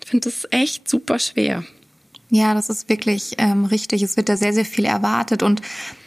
ich finde das echt super schwer. Ja, das ist wirklich ähm, richtig. Es wird da sehr, sehr viel erwartet und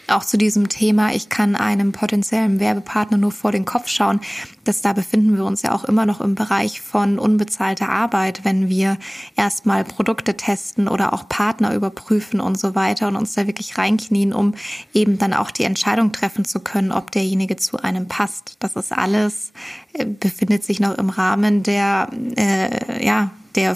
auch zu diesem Thema, ich kann einem potenziellen Werbepartner nur vor den Kopf schauen, dass da befinden wir uns ja auch immer noch im Bereich von unbezahlter Arbeit, wenn wir erstmal Produkte testen oder auch Partner überprüfen und so weiter und uns da wirklich reinknien, um eben dann auch die Entscheidung treffen zu können, ob derjenige zu einem passt. Das ist alles, äh, befindet sich noch im Rahmen der, äh, ja, der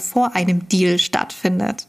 vor einem Deal stattfindet.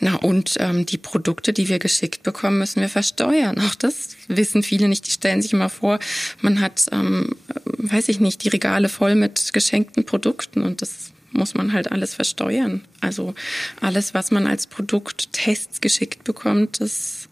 Na und ähm, die Produkte, die wir geschickt bekommen, müssen wir versteuern. Auch das wissen viele nicht. Die stellen sich immer vor, man hat, ähm, weiß ich nicht, die Regale voll mit geschenkten Produkten und das muss man halt alles versteuern. Also alles, was man als Produkttests geschickt bekommt, das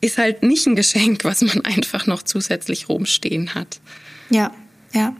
ist halt nicht ein Geschenk, was man einfach noch zusätzlich rumstehen hat. Ja, ja.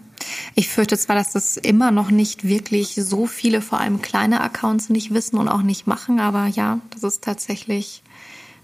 Ich fürchte zwar, dass das immer noch nicht wirklich so viele, vor allem kleine Accounts nicht wissen und auch nicht machen, aber ja, das ist tatsächlich,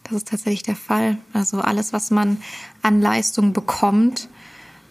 das ist tatsächlich der Fall. Also alles, was man an Leistung bekommt,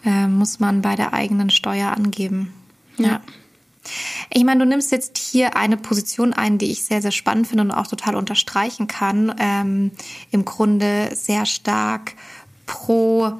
äh, muss man bei der eigenen Steuer angeben. ja. ja. Ich meine, du nimmst jetzt hier eine Position ein, die ich sehr, sehr spannend finde und auch total unterstreichen kann. Ähm, Im Grunde sehr stark pro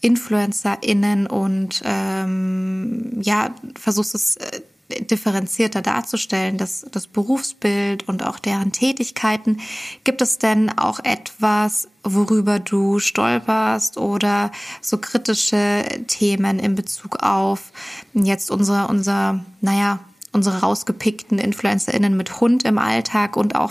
InfluencerInnen und ähm, ja, versuchst es äh, differenzierter darzustellen, das, das Berufsbild und auch deren Tätigkeiten. Gibt es denn auch etwas, worüber du stolperst oder so kritische Themen in Bezug auf jetzt unser, unser, naja, unsere rausgepickten InfluencerInnen mit Hund im Alltag und auch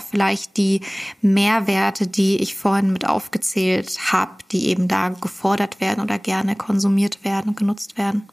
vielleicht die Mehrwerte, die ich vorhin mit aufgezählt habe, die eben da gefordert werden oder gerne konsumiert werden und genutzt werden.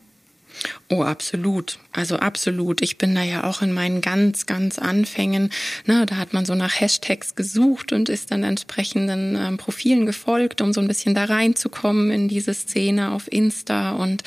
Oh, absolut. Also absolut. Ich bin da ja auch in meinen ganz, ganz Anfängen. Ne, da hat man so nach Hashtags gesucht und ist dann entsprechenden ähm, Profilen gefolgt, um so ein bisschen da reinzukommen in diese Szene auf Insta und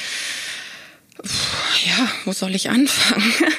ja, wo soll ich anfangen?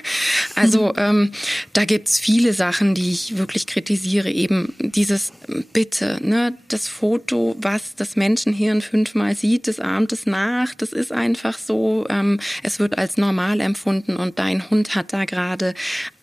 Also ähm, da gibt's viele Sachen, die ich wirklich kritisiere. Eben dieses Bitte, ne, das Foto, was das Menschenhirn fünfmal sieht, das ahmt es nach. Das ist einfach so. Ähm, es wird als normal empfunden und dein Hund hat da gerade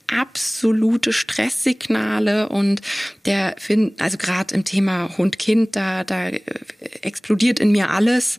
absolute Stresssignale und der find, also gerade im Thema Hund-Kind, da, da äh, explodiert in mir alles,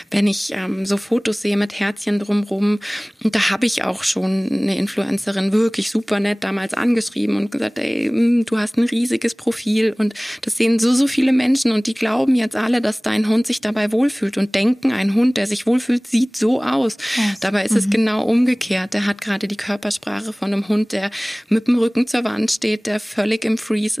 wenn ich ähm, so Fotos sehe mit Herzchen drumrum. Und da habe ich auch schon eine Influencerin wirklich super nett damals angeschrieben und gesagt, ey, mm, du hast ein riesiges Profil und das sehen so, so viele Menschen und die glauben jetzt alle, dass dein Hund sich dabei wohlfühlt und denken, ein Hund, der sich wohlfühlt, sieht so aus. Yes. Dabei ist mhm. es genau umgekehrt. Der hat gerade die Körpersprache von einem Hund, der mit dem Rücken zur Wand steht, der völlig im Freeze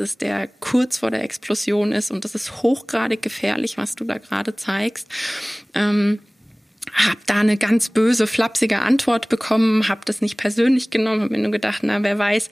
ist, der kurz vor der Explosion ist. Und das ist hochgradig gefährlich, was du da gerade zeigst. Ähm, habe da eine ganz böse, flapsige Antwort bekommen, habe das nicht persönlich genommen, habe mir nur gedacht, na, wer weiß,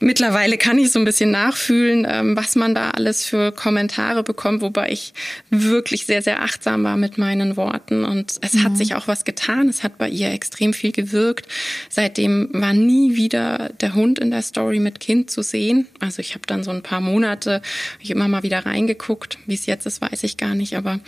mittlerweile kann ich so ein bisschen nachfühlen, ähm, was man da alles für Kommentare bekommt, wobei ich wirklich sehr, sehr achtsam war mit meinen Worten und es mhm. hat sich auch was getan, es hat bei ihr extrem viel gewirkt. Seitdem war nie wieder der Hund in der Story mit Kind zu sehen. Also ich habe dann so ein paar Monate, ich immer mal wieder reingeguckt, wie es jetzt ist, weiß ich gar nicht, aber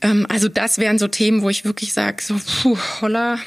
ähm, also das wären so Themen, wo ich wirklich wirklich sage, so, puh, holla,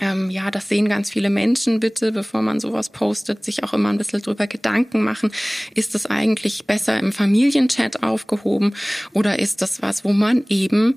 ähm, ja, das sehen ganz viele Menschen bitte, bevor man sowas postet, sich auch immer ein bisschen drüber Gedanken machen. Ist das eigentlich besser im Familienchat aufgehoben oder ist das was, wo man eben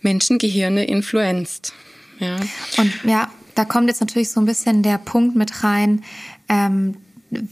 Menschengehirne influenzt? Ja. Und ja, da kommt jetzt natürlich so ein bisschen der Punkt mit rein, ähm,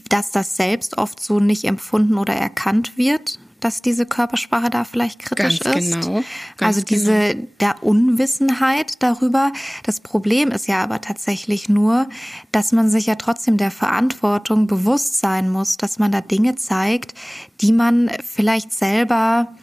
dass das selbst oft so nicht empfunden oder erkannt wird dass diese Körpersprache da vielleicht kritisch Ganz ist. Genau. Ganz also diese genau. der Unwissenheit darüber. Das Problem ist ja aber tatsächlich nur, dass man sich ja trotzdem der Verantwortung bewusst sein muss, dass man da Dinge zeigt, die man vielleicht selber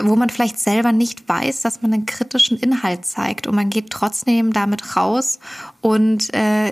wo man vielleicht selber nicht weiß, dass man einen kritischen Inhalt zeigt und man geht trotzdem damit raus und äh,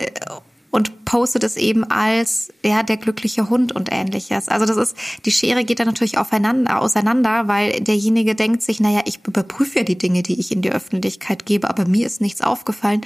und postet es eben als ja der glückliche Hund und ähnliches. Also das ist die Schere geht da natürlich aufeinander auseinander, weil derjenige denkt sich, naja, ich überprüfe ja die Dinge, die ich in die Öffentlichkeit gebe, aber mir ist nichts aufgefallen.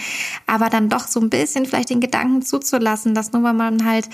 Aber dann doch so ein bisschen vielleicht den Gedanken zuzulassen, dass nur weil man halt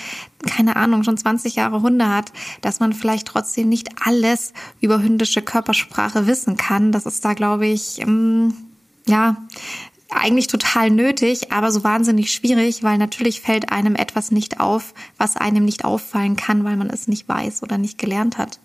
keine Ahnung schon 20 Jahre Hunde hat, dass man vielleicht trotzdem nicht alles über hündische Körpersprache wissen kann. Das ist da glaube ich ähm, ja, eigentlich total nötig, aber so wahnsinnig schwierig, weil natürlich fällt einem etwas nicht auf, was einem nicht auffallen kann, weil man es nicht weiß oder nicht gelernt hat.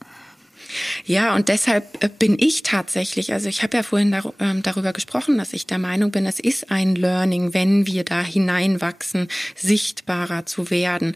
Ja, und deshalb äh, bin ich tatsächlich, also ich habe ja vorhin ähm, darüber gesprochen, dass ich der Meinung bin, es ist ein Learning, wenn wir da hineinwachsen, sichtbarer zu werden.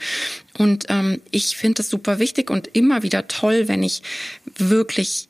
Und ähm, ich finde es super wichtig und immer wieder toll, wenn ich wirklich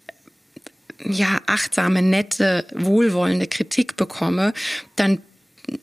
ja, achtsame, nette, wohlwollende Kritik bekomme, dann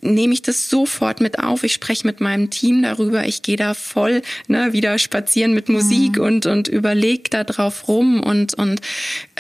nehme ich das sofort mit auf. Ich spreche mit meinem Team darüber. Ich gehe da voll ne, wieder spazieren mit Musik mhm. und und überlege da drauf rum und und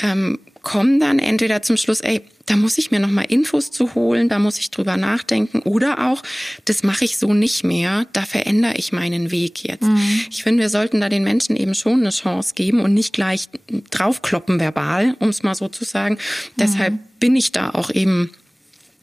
ähm, komme dann entweder zum Schluss, ey, da muss ich mir noch mal Infos zu holen, da muss ich drüber nachdenken oder auch, das mache ich so nicht mehr, da verändere ich meinen Weg jetzt. Mhm. Ich finde, wir sollten da den Menschen eben schon eine Chance geben und nicht gleich draufkloppen verbal, um es mal so zu sagen. Mhm. Deshalb bin ich da auch eben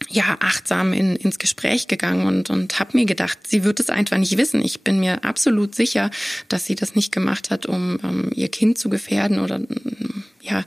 ja, achtsam in, ins Gespräch gegangen und, und habe mir gedacht, sie wird es einfach nicht wissen. Ich bin mir absolut sicher, dass sie das nicht gemacht hat, um, um ihr Kind zu gefährden oder ja,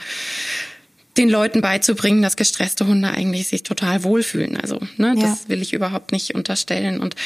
den Leuten beizubringen, dass gestresste Hunde eigentlich sich total wohlfühlen. Also, ne, ja. das will ich überhaupt nicht unterstellen. Und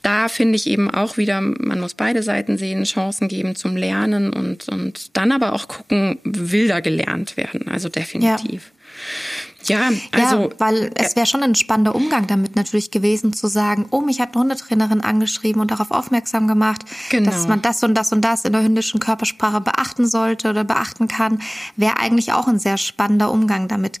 da finde ich eben auch wieder, man muss beide Seiten sehen, Chancen geben zum Lernen und, und dann aber auch gucken, will da gelernt werden. Also definitiv. Ja. Ja, also. Ja, weil es wäre schon ein spannender Umgang damit natürlich gewesen, zu sagen, oh, mich hat eine Hundetrainerin angeschrieben und darauf aufmerksam gemacht, genau. dass man das und das und das in der hündischen Körpersprache beachten sollte oder beachten kann, wäre eigentlich auch ein sehr spannender Umgang damit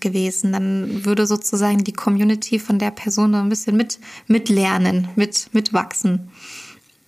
gewesen. Dann würde sozusagen die Community von der Person ein bisschen mit, mitlernen, mit, mitwachsen.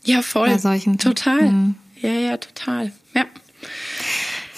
Ja, voll. Bei solchen. Total. Mhm. Ja, ja, total. Ja.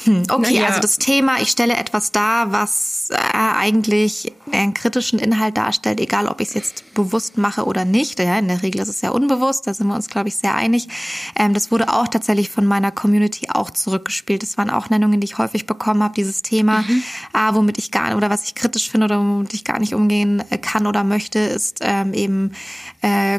Hm, okay, ja. also das Thema, ich stelle etwas dar, was äh, eigentlich einen kritischen Inhalt darstellt, egal ob ich es jetzt bewusst mache oder nicht. Ja, in der Regel ist es ja unbewusst, da sind wir uns, glaube ich, sehr einig. Ähm, das wurde auch tatsächlich von meiner Community auch zurückgespielt. Das waren auch Nennungen, die ich häufig bekommen habe, dieses Thema, mhm. äh, womit ich gar oder was ich kritisch finde oder womit ich gar nicht umgehen äh, kann oder möchte, ist ähm, eben äh,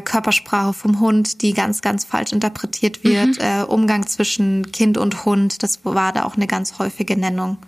Körpersprache vom Hund, die ganz, ganz falsch interpretiert wird. Mhm. Äh, Umgang zwischen Kind und Hund, das war da auch eine ganz häufige Nennung.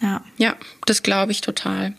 Ja, ja das glaube ich total.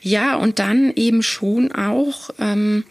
Ja, und dann eben schon auch. Ähm,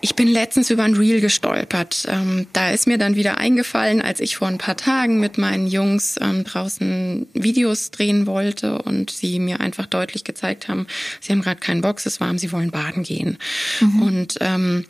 ich bin letztens über ein Reel gestolpert. Ähm, da ist mir dann wieder eingefallen, als ich vor ein paar Tagen mit meinen Jungs ähm, draußen Videos drehen wollte und sie mir einfach deutlich gezeigt haben, sie haben gerade keinen Box, es warm, sie wollen baden gehen. Mhm. Und ähm,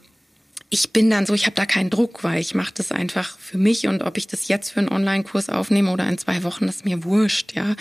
ich bin dann so, ich habe da keinen Druck, weil ich mache das einfach für mich und ob ich das jetzt für einen Online-Kurs aufnehme oder in zwei Wochen, das ist mir wurscht, ja.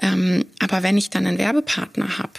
Ähm, aber wenn ich dann einen Werbepartner habe,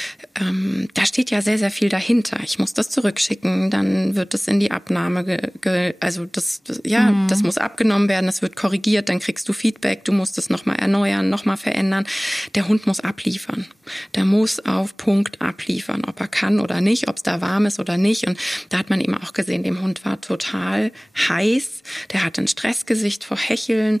ähm, da steht ja sehr, sehr viel dahinter. Ich muss das zurückschicken, dann wird das in die Abnahme, ge, ge, also das, das ja, mhm. das muss abgenommen werden, das wird korrigiert, dann kriegst du Feedback, du musst es nochmal erneuern, nochmal verändern. Der Hund muss abliefern. Der muss auf Punkt abliefern, ob er kann oder nicht, ob es da warm ist oder nicht. Und da hat man eben auch gesehen, gesehen, dem Hund war total heiß. Der hatte ein Stressgesicht vor Hecheln.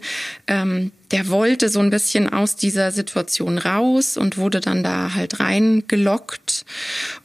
Ähm, der wollte so ein bisschen aus dieser Situation raus und wurde dann da halt reingelockt.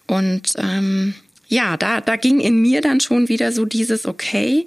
Und ähm, ja, da, da ging in mir dann schon wieder so dieses, okay,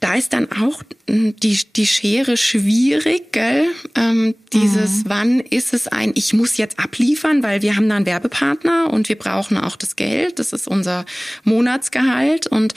da ist dann auch hm, die, die Schere schwierig, gell? Ähm, dieses, mhm. wann ist es ein, ich muss jetzt abliefern, weil wir haben da einen Werbepartner und wir brauchen auch das Geld. Das ist unser Monatsgehalt. Und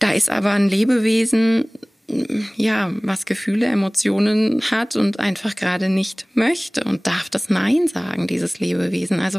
da ist aber ein Lebewesen, hm, ja, was Gefühle, Emotionen hat und einfach gerade nicht möchte und darf das Nein sagen, dieses Lebewesen. Also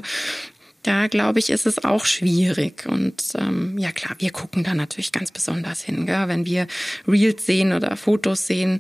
da glaube ich, ist es auch schwierig. Und ähm, ja klar, wir gucken da natürlich ganz besonders hin. Gell? Wenn wir Reels sehen oder Fotos sehen,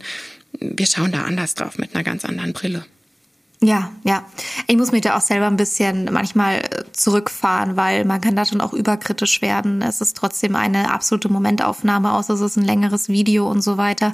wir schauen da anders drauf mit einer ganz anderen Brille. Ja, ja. Ich muss mich da auch selber ein bisschen manchmal äh, zurückfahren, weil man kann da schon auch überkritisch werden. Es ist trotzdem eine absolute Momentaufnahme, außer es ist ein längeres Video und so weiter.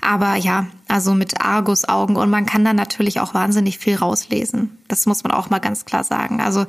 Aber ja, also mit Argus-Augen und man kann da natürlich auch wahnsinnig viel rauslesen. Das muss man auch mal ganz klar sagen. Also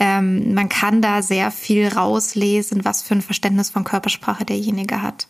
ähm, man kann da sehr viel rauslesen, was für ein Verständnis von Körpersprache derjenige hat.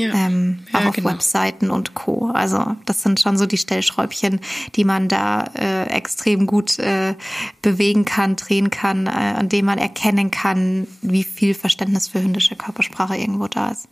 Ja. Ähm, auch ja, auf genau. Webseiten und Co. Also das sind schon so die Stellschräubchen, die man da äh, extrem gut äh, bewegen kann, drehen kann, äh, an dem man erkennen kann, wie viel Verständnis für hündische Körpersprache irgendwo da ist.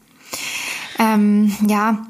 Ähm, ja,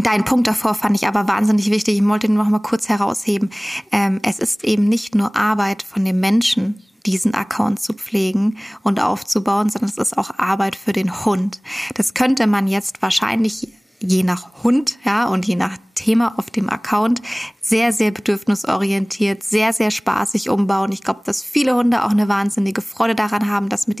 Dein Punkt davor fand ich aber wahnsinnig wichtig. Ich wollte ihn noch mal kurz herausheben. Ähm, es ist eben nicht nur Arbeit von dem Menschen, diesen Account zu pflegen und aufzubauen, sondern es ist auch Arbeit für den Hund. Das könnte man jetzt wahrscheinlich je nach Hund, ja, und je nach Thema auf dem Account sehr, sehr bedürfnisorientiert, sehr, sehr spaßig umbauen. Ich glaube, dass viele Hunde auch eine wahnsinnige Freude daran haben, dass mit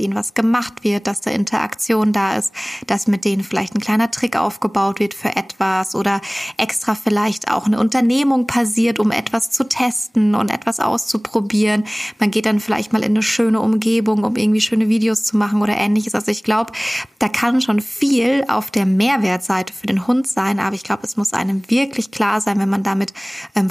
ihnen was gemacht wird, dass da Interaktion da ist, dass mit denen vielleicht ein kleiner Trick aufgebaut wird für etwas oder extra vielleicht auch eine Unternehmung passiert, um etwas zu testen und etwas auszuprobieren. Man geht dann vielleicht mal in eine schöne Umgebung, um irgendwie schöne Videos zu machen oder ähnliches. Also ich glaube, da kann schon viel auf der Mehrwertseite für den Hund sein, aber ich glaube, es muss einem wirklich wirklich klar sein, wenn man damit ähm,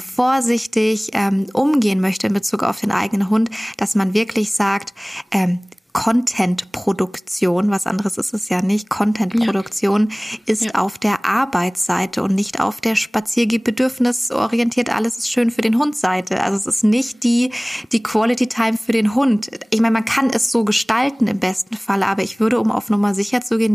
vorsichtig ähm, umgehen möchte in Bezug auf den eigenen Hund, dass man wirklich sagt, ähm, Content-Produktion, was anderes ist es ja nicht, Content-Produktion ja. ist ja. auf der Arbeitsseite und nicht auf der Spaziergeh-Bedürfnis-orientiert, alles ist schön für den Hund-Seite. Also es ist nicht die, die Quality-Time für den Hund. Ich meine, man kann es so gestalten im besten Fall, aber ich würde, um auf Nummer sicher zu gehen,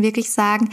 wirklich sagen,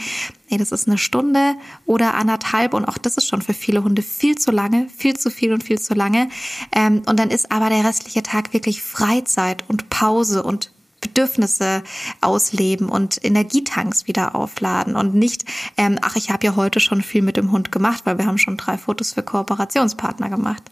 ey, das ist eine Stunde oder anderthalb und auch das ist schon für viele Hunde viel zu lange, viel zu viel und viel zu lange. Ähm, und dann ist aber der restliche Tag wirklich Freizeit und Pause und Bedürfnisse ausleben und Energietanks wieder aufladen und nicht, ähm, ach, ich habe ja heute schon viel mit dem Hund gemacht, weil wir haben schon drei Fotos für Kooperationspartner gemacht.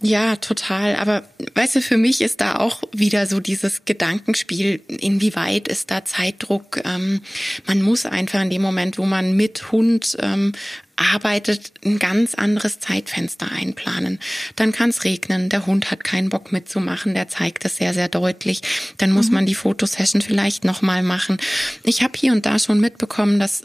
Ja, total. Aber weißt du, für mich ist da auch wieder so dieses Gedankenspiel, inwieweit ist da Zeitdruck? Ähm, man muss einfach in dem Moment, wo man mit Hund ähm, arbeitet, ein ganz anderes Zeitfenster einplanen. Dann kann es regnen, der Hund hat keinen Bock mitzumachen, der zeigt es sehr, sehr deutlich. Dann muss mhm. man die Fotosession vielleicht nochmal machen. Ich habe hier und da schon mitbekommen, dass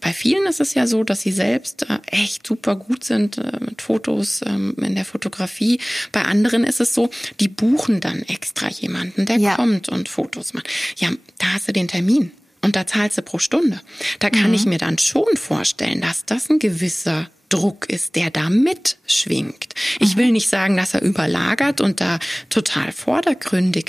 bei vielen ist es ja so, dass sie selbst äh, echt super gut sind äh, mit Fotos ähm, in der Fotografie. Bei anderen ist es so, die buchen dann extra jemanden, der ja. kommt und Fotos macht. Ja, da hast du den Termin und da zahlst du pro Stunde. Da kann mhm. ich mir dann schon vorstellen, dass das ein gewisser Druck ist, der da mitschwingt. Ich will nicht sagen, dass er überlagert und da total vordergründig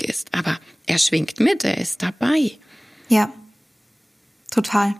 ist, aber er schwingt mit, er ist dabei. Ja, total.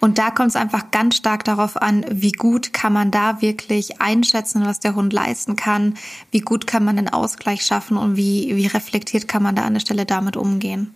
Und da kommt es einfach ganz stark darauf an, wie gut kann man da wirklich einschätzen, was der Hund leisten kann, wie gut kann man den Ausgleich schaffen und wie, wie reflektiert kann man da an der Stelle damit umgehen.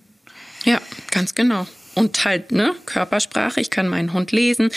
Ja, ganz genau und halt ne Körpersprache. Ich kann meinen Hund lesen.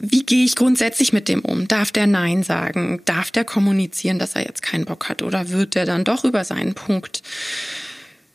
Wie gehe ich grundsätzlich mit dem um? Darf der Nein sagen? Darf der kommunizieren, dass er jetzt keinen Bock hat? Oder wird der dann doch über seinen Punkt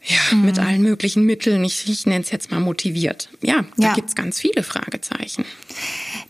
ja, mhm. mit allen möglichen Mitteln, ich, ich nenne es jetzt mal motiviert. Ja, da ja. gibt's ganz viele Fragezeichen.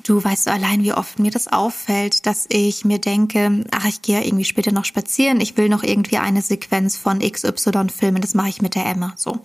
Du weißt allein, wie oft mir das auffällt, dass ich mir denke, ach, ich gehe irgendwie später noch spazieren, ich will noch irgendwie eine Sequenz von XY filmen, das mache ich mit der Emma so.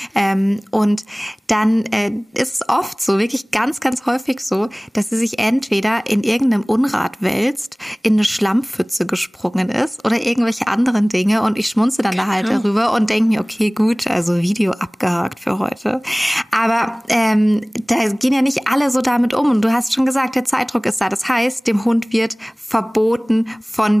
Ähm, und dann äh, ist es oft so, wirklich ganz, ganz häufig so, dass sie sich entweder in irgendeinem Unrat wälzt, in eine Schlammpfütze gesprungen ist oder irgendwelche anderen Dinge und ich schmunze dann genau. da halt genau. darüber und denke mir, okay, gut, also Video abgehakt für heute. Aber ähm, da gehen ja nicht alle so damit um und du hast schon gesagt, der Zeitdruck ist da. Das heißt, dem Hund wird verboten, von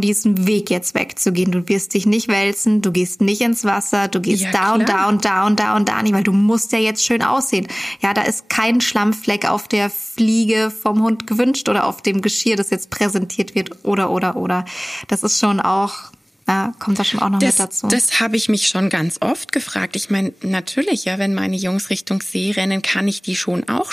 diesem Weg jetzt wegzugehen. Du wirst dich nicht wälzen, du gehst nicht ins Wasser, du gehst ja, da und da und da und da und da nicht, weil du musst ja jetzt schön aussehen. Ja, da ist kein Schlammfleck auf der Fliege vom Hund gewünscht oder auf dem Geschirr, das jetzt präsentiert wird oder oder oder. Das ist schon auch ja, kommt da schon auch noch das, mit dazu. Das habe ich mich schon ganz oft gefragt. Ich meine, natürlich, ja, wenn meine Jungs Richtung See rennen, kann ich die schon auch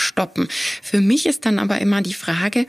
stoppen. Für mich ist dann aber immer die Frage,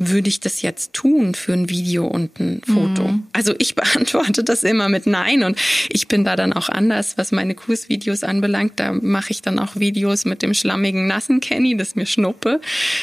würde ich das jetzt tun für ein Video und ein Foto? Mhm. Also ich beantworte das immer mit Nein und ich bin da dann auch anders, was meine Kursvideos anbelangt. Da mache ich dann auch Videos mit dem schlammigen, nassen Kenny, das mir schnuppe.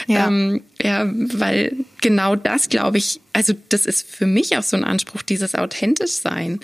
Ja, ähm, ja weil genau das, glaube ich, also das ist für mich auch so ein Anspruch, dieses authentisch sein.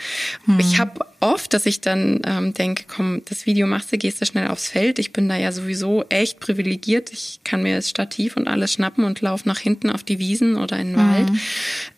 Mhm. Ich habe oft, dass ich dann ähm, denke, komm, das Video machst du, gehst du schnell aufs Feld. Ich bin da ja sowieso echt privilegiert. Ich kann mir das Stativ und alles schnappen und laufe nach hinten auf die Wiesen oder in den mhm. Wald.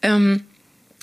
Ähm,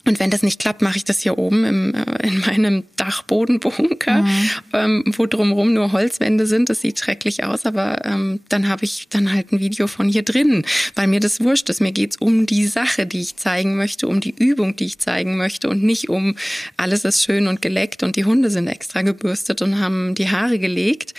Und wenn das nicht klappt, mache ich das hier oben im, äh, in meinem Dachbodenbunker, mhm. ähm, wo drumherum nur Holzwände sind. Das sieht schrecklich aus, aber ähm, dann habe ich dann halt ein Video von hier drin, weil mir das wurscht ist. Mir geht's um die Sache, die ich zeigen möchte, um die Übung, die ich zeigen möchte und nicht um alles ist schön und geleckt und die Hunde sind extra gebürstet und haben die Haare gelegt.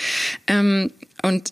Ähm, und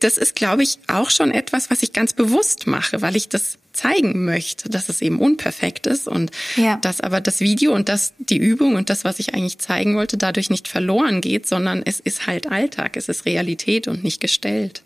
das ist, glaube ich, auch schon etwas, was ich ganz bewusst mache, weil ich das zeigen möchte, dass es eben unperfekt ist und ja. dass aber das Video und das die Übung und das, was ich eigentlich zeigen wollte, dadurch nicht verloren geht, sondern es ist halt Alltag, es ist Realität und nicht gestellt.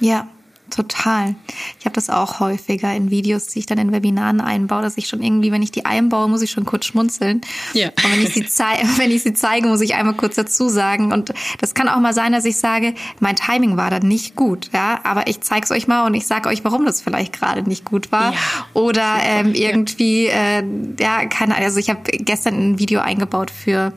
Ja, Total. Ich habe das auch häufiger in Videos, die ich dann in Webinaren einbaue, dass ich schon irgendwie, wenn ich die einbaue, muss ich schon kurz schmunzeln. Ja. Und wenn ich sie, wenn ich sie zeige, muss ich einmal kurz dazu sagen. Und das kann auch mal sein, dass ich sage, mein Timing war dann nicht gut, ja, aber ich zeige es euch mal und ich sage euch, warum das vielleicht gerade nicht gut war. Ja, Oder ähm, irgendwie, ja. Äh, ja, keine Ahnung. Also ich habe gestern ein Video eingebaut für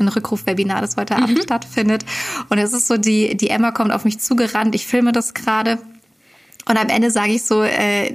ein Rückrufwebinar, das heute Abend mhm. stattfindet. Und es ist so, die, die Emma kommt auf mich zugerannt, ich filme das gerade und am Ende sage ich so, äh,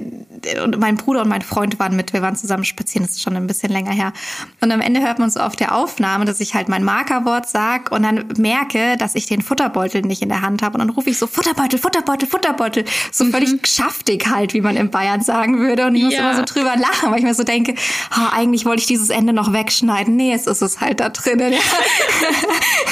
und mein Bruder und mein Freund waren mit, wir waren zusammen spazieren, das ist schon ein bisschen länger her. Und am Ende hört man so auf der Aufnahme, dass ich halt mein Markerwort sag und dann merke, dass ich den Futterbeutel nicht in der Hand habe. Und dann rufe ich so, Futterbeutel, Futterbeutel, Futterbeutel. So mhm. völlig schaftig halt, wie man in Bayern sagen würde. Und ich muss ja. immer so drüber lachen, weil ich mir so denke, oh, eigentlich wollte ich dieses Ende noch wegschneiden. Nee, es ist es halt da drinnen.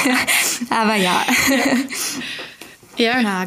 Aber ja. Ja. ja.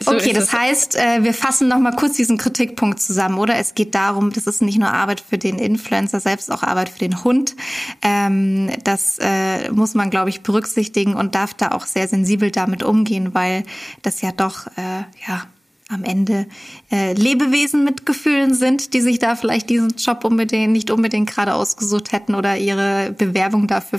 So okay, das heißt, äh, wir fassen noch mal kurz diesen Kritikpunkt zusammen, oder? Es geht darum, das ist nicht nur Arbeit für den Influencer selbst, auch Arbeit für den Hund. Ähm, das äh, muss man, glaube ich, berücksichtigen und darf da auch sehr sensibel damit umgehen, weil das ja doch, äh, ja, am Ende äh, Lebewesen mit Gefühlen sind, die sich da vielleicht diesen Job unbedingt nicht unbedingt gerade ausgesucht hätten oder ihre Bewerbung dafür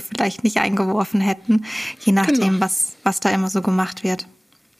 vielleicht nicht eingeworfen hätten, je nachdem, genau. was was da immer so gemacht wird.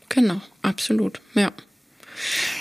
Genau, absolut, ja.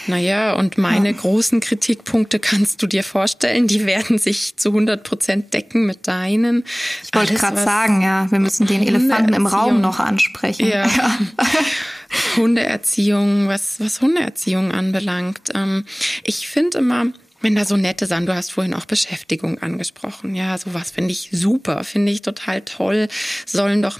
Naja, und meine ja. großen Kritikpunkte kannst du dir vorstellen, die werden sich zu 100 Prozent decken mit deinen. Ich wollte gerade sagen, ja, wir müssen den Elefanten im Raum noch ansprechen. Ja. ja. Hundeerziehung, was, was Hundeerziehung anbelangt. Ähm, ich finde immer, wenn da so nette Sachen, du hast vorhin auch Beschäftigung angesprochen. Ja, sowas finde ich super, finde ich total toll. Sollen doch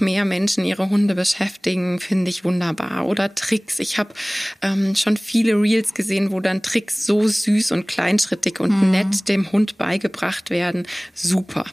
mehr Menschen ihre Hunde beschäftigen, finde ich wunderbar. Oder Tricks. Ich habe ähm, schon viele Reels gesehen, wo dann Tricks so süß und kleinschrittig und mhm. nett dem Hund beigebracht werden. Super.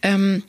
Ähm,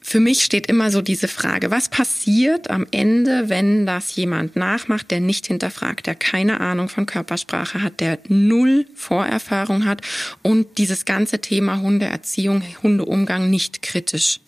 für mich steht immer so diese Frage, was passiert am Ende, wenn das jemand nachmacht, der nicht hinterfragt, der keine Ahnung von Körpersprache hat, der null Vorerfahrung hat und dieses ganze Thema Hundeerziehung, Hundeumgang nicht kritisch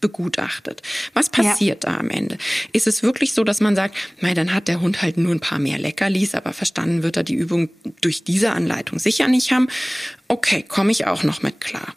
begutachtet. Was passiert ja. da am Ende? Ist es wirklich so, dass man sagt, mei, dann hat der Hund halt nur ein paar mehr Leckerlis, aber verstanden wird er die Übung durch diese Anleitung sicher nicht haben? Okay, komme ich auch noch mit klar.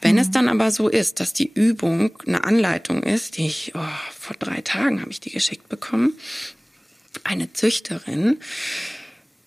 Wenn mhm. es dann aber so ist, dass die Übung eine Anleitung ist, die ich oh, vor drei Tagen habe ich die geschickt bekommen, eine Züchterin,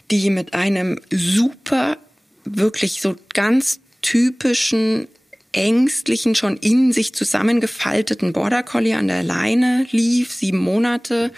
die mit einem super, wirklich so ganz typischen ängstlichen, schon in sich zusammengefalteten Border Collie an der Leine lief, sieben Monate.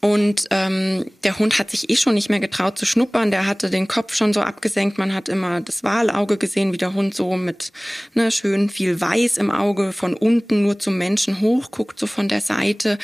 Und ähm, der Hund hat sich eh schon nicht mehr getraut zu schnuppern. Der hatte den Kopf schon so abgesenkt. Man hat immer das Wahlauge gesehen, wie der Hund so mit ne, schön viel Weiß im Auge von unten nur zum Menschen hochguckt, so von der Seite.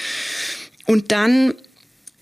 Und dann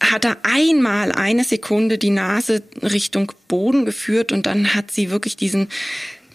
hat er einmal eine Sekunde die Nase Richtung Boden geführt und dann hat sie wirklich diesen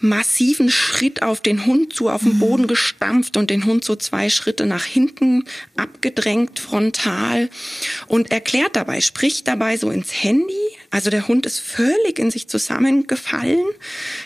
massiven Schritt auf den Hund zu, auf den Boden gestampft und den Hund so zwei Schritte nach hinten abgedrängt, frontal und erklärt dabei, spricht dabei so ins Handy. Also der Hund ist völlig in sich zusammengefallen.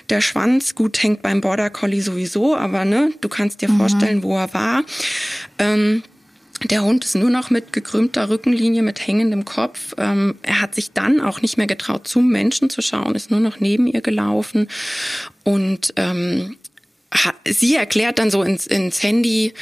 Der Schwanz, gut, hängt beim Border Collie sowieso, aber ne, du kannst dir mhm. vorstellen, wo er war. Ähm, der Hund ist nur noch mit gekrümmter Rückenlinie, mit hängendem Kopf. Ähm, er hat sich dann auch nicht mehr getraut, zum Menschen zu schauen, ist nur noch neben ihr gelaufen. Und ähm, sie erklärt dann so ins, ins Handy,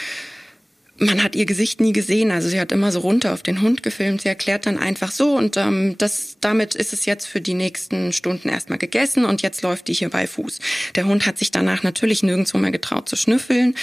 man hat ihr Gesicht nie gesehen, also sie hat immer so runter auf den Hund gefilmt. Sie erklärt dann einfach so und ähm, das damit ist es jetzt für die nächsten Stunden erstmal gegessen und jetzt läuft die hier bei Fuß. Der Hund hat sich danach natürlich nirgendwo mehr getraut zu schnüffeln.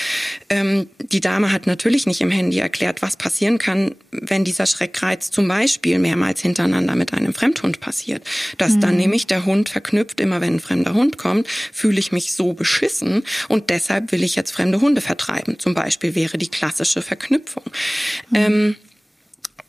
Ähm, die Dame hat natürlich nicht im Handy erklärt, was passieren kann, wenn dieser Schreckreiz zum Beispiel mehrmals hintereinander mit einem Fremdhund passiert. Dass mhm. dann nämlich der Hund verknüpft, immer wenn ein fremder Hund kommt, fühle ich mich so beschissen und deshalb will ich jetzt fremde Hunde vertreiben. Zum Beispiel wäre die klassische Verknüpfung. Mhm. Ähm,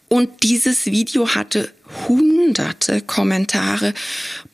und dieses Video hatte hunderte Kommentare.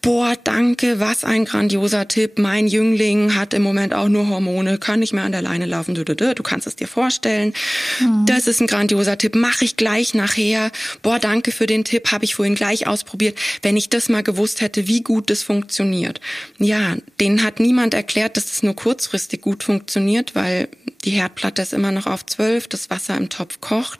Boah, danke, was ein grandioser Tipp. Mein Jüngling hat im Moment auch nur Hormone, kann nicht mehr an der Leine laufen. Du, du, du, du kannst es dir vorstellen. Mhm. Das ist ein grandioser Tipp. Mache ich gleich nachher. Boah, danke für den Tipp. Habe ich vorhin gleich ausprobiert. Wenn ich das mal gewusst hätte, wie gut das funktioniert. Ja, denen hat niemand erklärt, dass das nur kurzfristig gut funktioniert, weil die Herdplatte ist immer noch auf zwölf, das Wasser im Topf kocht.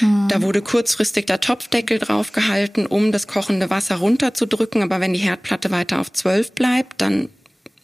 Mhm. Da wurde kurzfristig der Topfdeckel draufgehalten, um das kochende Wasser runterzudrücken. Aber wenn die Herdplatte weiter auf zwölf bleibt, dann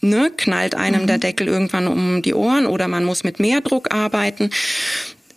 ne, knallt einem mhm. der Deckel irgendwann um die Ohren oder man muss mit mehr Druck arbeiten.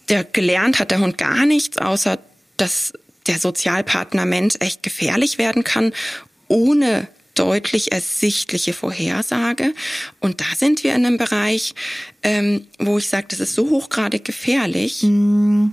Der gelernt hat der Hund gar nichts, außer dass der Sozialpartner Mensch echt gefährlich werden kann, ohne deutlich ersichtliche Vorhersage. Und da sind wir in einem Bereich, ähm, wo ich sage, das ist so hochgradig gefährlich. Mm.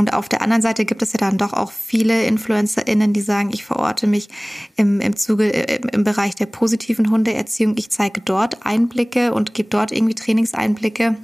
Und auf der anderen Seite gibt es ja dann doch auch viele InfluencerInnen, die sagen, ich verorte mich im, im Zuge, äh, im Bereich der positiven Hundeerziehung. Ich zeige dort Einblicke und gebe dort irgendwie Trainingseinblicke.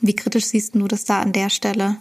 Wie kritisch siehst du das da an der Stelle?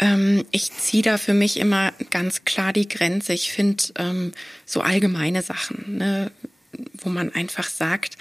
Ähm, ich ziehe da für mich immer ganz klar die Grenze. Ich finde ähm, so allgemeine Sachen, ne, wo man einfach sagt,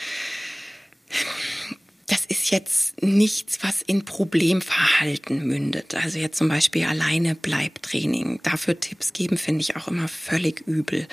das ist jetzt nichts, was in Problemverhalten mündet. Also jetzt zum Beispiel alleine Bleibtraining. Dafür Tipps geben, finde ich auch immer völlig übel.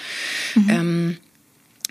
Mhm. Ähm,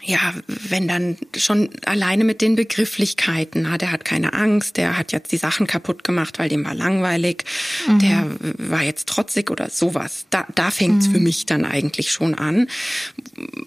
ja, wenn dann schon alleine mit den Begrifflichkeiten, na, der hat keine Angst, der hat jetzt die Sachen kaputt gemacht, weil dem war langweilig, mhm. der war jetzt trotzig oder sowas. Da, da fängt's mhm. für mich dann eigentlich schon an,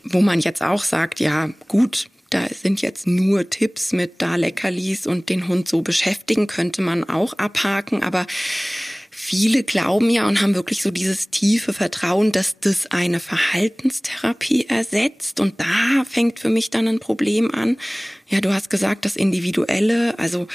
wo man jetzt auch sagt, ja, gut, da sind jetzt nur Tipps mit da Leckerlis und den Hund so beschäftigen, könnte man auch abhaken, aber viele glauben ja und haben wirklich so dieses tiefe Vertrauen, dass das eine Verhaltenstherapie ersetzt. Und da fängt für mich dann ein Problem an. Ja, du hast gesagt, das Individuelle, also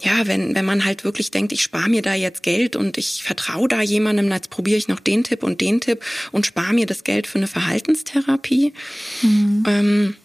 ja, wenn, wenn man halt wirklich denkt, ich spare mir da jetzt Geld und ich vertraue da jemandem, jetzt probiere ich noch den Tipp und den Tipp und spare mir das Geld für eine Verhaltenstherapie. Mhm. Ähm,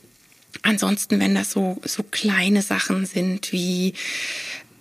ansonsten, wenn das so, so kleine Sachen sind wie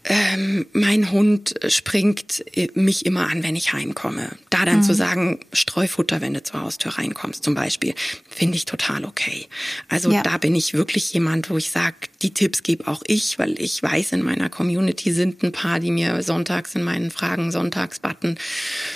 ähm, mein Hund springt mich immer an, wenn ich heimkomme. Da dann mhm. zu sagen, Streufutter, wenn du zur Haustür reinkommst zum Beispiel, finde ich total okay. Also ja. da bin ich wirklich jemand, wo ich sage, die Tipps gebe auch ich, weil ich weiß, in meiner Community sind ein paar, die mir sonntags in meinen Fragen, Sonntagsbutton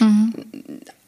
mhm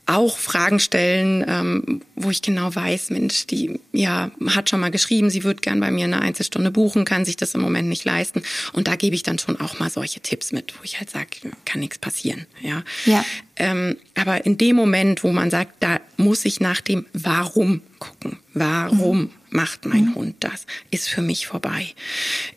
auch Fragen stellen, ähm, wo ich genau weiß, Mensch, die ja hat schon mal geschrieben, sie würde gern bei mir eine Einzelstunde buchen, kann sich das im Moment nicht leisten. Und da gebe ich dann schon auch mal solche Tipps mit, wo ich halt sage, kann nichts passieren. Ja. ja. Ähm, aber in dem Moment, wo man sagt, da muss ich nach dem Warum gucken. Warum mhm. macht mein mhm. Hund das? Ist für mich vorbei.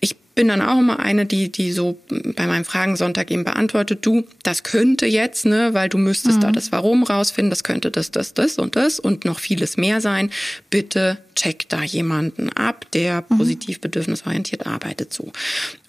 Ich bin dann auch immer eine, die, die so bei meinem Fragensonntag eben beantwortet, du, das könnte jetzt, ne, weil du müsstest mhm. da das Warum rausfinden, das könnte das, das, das und das und noch vieles mehr sein. Bitte check da jemanden ab, der mhm. positiv bedürfnisorientiert arbeitet so.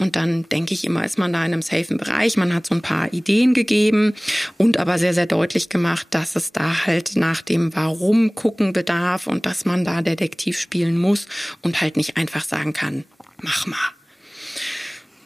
Und dann denke ich immer, ist man da in einem safen Bereich. Man hat so ein paar Ideen gegeben und aber sehr, sehr deutlich gemacht, dass es da halt nach dem Warum gucken bedarf und dass man da Detektiv spielen muss und halt nicht einfach sagen kann, mach mal.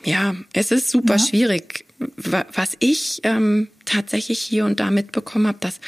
Ja, es ist super ja. schwierig. Was ich ähm, tatsächlich hier und da mitbekommen habe, dass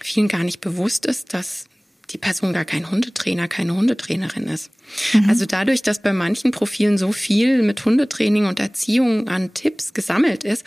vielen gar nicht bewusst ist, dass die Person gar kein Hundetrainer, keine Hundetrainerin ist. Mhm. Also dadurch, dass bei manchen Profilen so viel mit Hundetraining und Erziehung an Tipps gesammelt ist,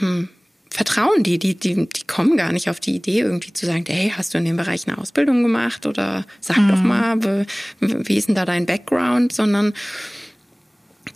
ähm, vertrauen die, die, die, die kommen gar nicht auf die Idee, irgendwie zu sagen, hey, hast du in dem Bereich eine Ausbildung gemacht oder sag mhm. doch mal, wie ist denn da dein Background, sondern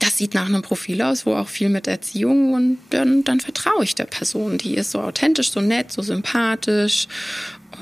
das sieht nach einem Profil aus, wo auch viel mit Erziehung und dann, dann vertraue ich der Person. Die ist so authentisch, so nett, so sympathisch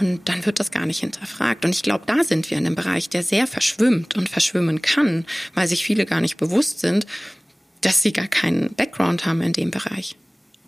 und dann wird das gar nicht hinterfragt. Und ich glaube, da sind wir in einem Bereich, der sehr verschwimmt und verschwimmen kann, weil sich viele gar nicht bewusst sind, dass sie gar keinen Background haben in dem Bereich.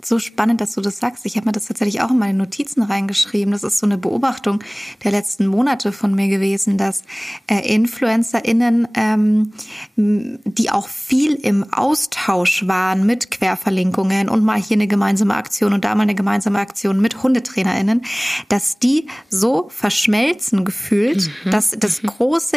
So spannend, dass du das sagst. Ich habe mir das tatsächlich auch in meine Notizen reingeschrieben. Das ist so eine Beobachtung der letzten Monate von mir gewesen, dass äh, InfluencerInnen, ähm, die auch viel im Austausch waren mit Querverlinkungen und mal hier eine gemeinsame Aktion und da mal eine gemeinsame Aktion mit HundetrainerInnen, dass die so verschmelzen gefühlt, mhm. dass das mhm. große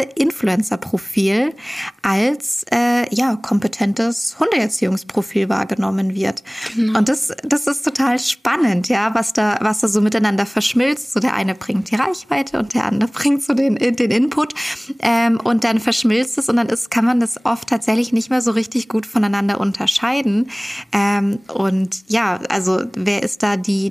Influencer-Profil als äh, ja kompetentes Hundeerziehungsprofil wahrgenommen wird. Genau. Und das das ist total spannend, ja, was da, was da so miteinander verschmilzt. So der eine bringt die Reichweite und der andere bringt so den, den Input. Ähm, und dann verschmilzt es und dann ist, kann man das oft tatsächlich nicht mehr so richtig gut voneinander unterscheiden. Ähm, und ja, also wer ist da die,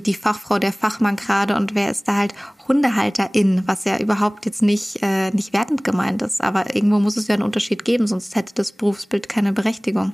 die Fachfrau, der Fachmann gerade und wer ist da halt Hundehalterin, was ja überhaupt jetzt nicht, äh, nicht wertend gemeint ist. Aber irgendwo muss es ja einen Unterschied geben, sonst hätte das Berufsbild keine Berechtigung.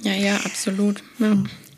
Ja, ja, absolut. Ja.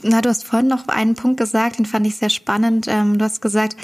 Na, du hast vorhin noch einen Punkt gesagt, den fand ich sehr spannend. Ähm, du hast gesagt,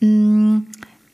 mh, mm,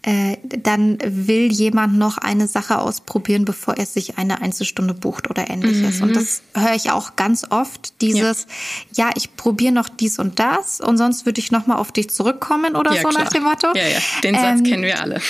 äh, dann will jemand noch eine Sache ausprobieren, bevor er sich eine Einzelstunde bucht oder ähnliches. Mhm. Und das höre ich auch ganz oft, dieses, ja, ja ich probiere noch dies und das und sonst würde ich nochmal auf dich zurückkommen oder ja, so klar. nach dem Motto. Ja, ja, den Satz ähm, kennen wir alle.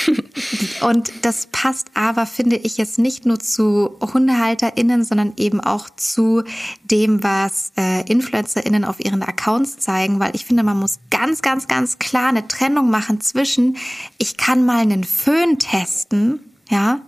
und das passt aber, finde ich, jetzt nicht nur zu HundehalterInnen, sondern eben auch zu dem, was äh, InfluencerInnen auf ihren Accounts zeigen, weil ich finde, man muss ganz, ganz, ganz klar eine Trennung machen zwischen, ich kann kann mal einen Föhn testen, ja,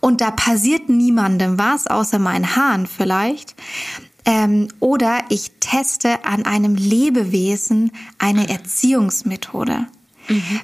und da passiert niemandem was, außer meinen Haaren vielleicht. Ähm, oder ich teste an einem Lebewesen eine Erziehungsmethode. Mhm.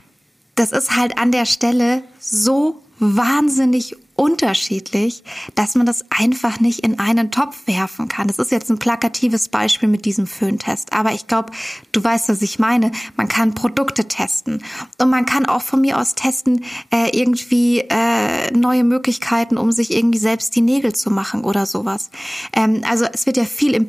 Das ist halt an der Stelle so wahnsinnig unterschiedlich, dass man das einfach nicht in einen Topf werfen kann. Das ist jetzt ein plakatives Beispiel mit diesem Föhntest. Aber ich glaube, du weißt, was ich meine. Man kann Produkte testen. Und man kann auch von mir aus testen, äh, irgendwie äh, neue Möglichkeiten, um sich irgendwie selbst die Nägel zu machen oder sowas. Ähm, also es wird ja viel im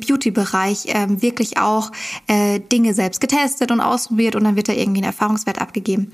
Beauty-Bereich ähm, wirklich auch äh, Dinge selbst getestet und ausprobiert und dann wird da irgendwie ein Erfahrungswert abgegeben.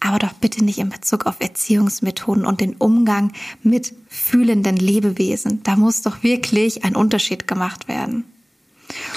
Aber doch bitte nicht in Bezug auf Erziehungsmethoden und den Umgang mit fühlenden Lebewesen. Da muss doch wirklich ein Unterschied gemacht werden.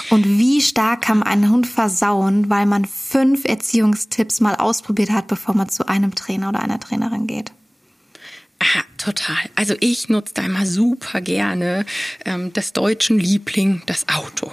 Und wie stark kann man einen Hund versauen, weil man fünf Erziehungstipps mal ausprobiert hat, bevor man zu einem Trainer oder einer Trainerin geht? Aha, total. Also ich nutze da immer super gerne ähm, des deutschen Liebling, das Auto.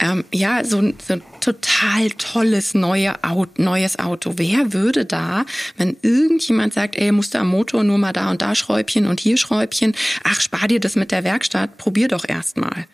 Ähm, ja, so, so ein total tolles neue Auto, neues Auto. Wer würde da, wenn irgendjemand sagt, ey, musst du am Motor nur mal da und da Schräubchen und hier Schräubchen, ach, spar dir das mit der Werkstatt, probier doch erstmal.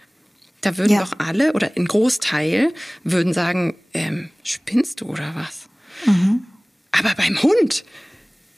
Da würden ja. doch alle oder ein Großteil würden sagen, ähm, spinnst du oder was? Mhm. Aber beim Hund,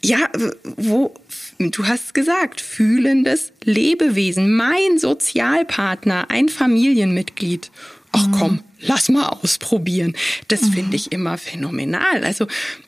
ja, wo, du hast gesagt, fühlendes Lebewesen, mein Sozialpartner, ein Familienmitglied. Ach mhm. komm, lass mal ausprobieren. Das mhm. finde ich immer phänomenal. Also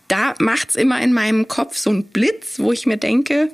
da macht's immer in meinem Kopf so einen Blitz, wo ich mir denke,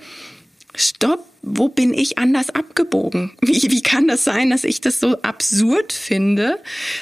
stopp, wo bin ich anders abgebogen? Wie, wie kann das sein, dass ich das so absurd finde,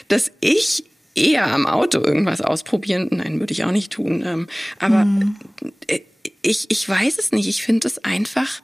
dass ich eher am Auto irgendwas ausprobieren? Nein, würde ich auch nicht tun. Ähm, aber mhm. Ich, ich weiß es nicht. Ich finde es einfach,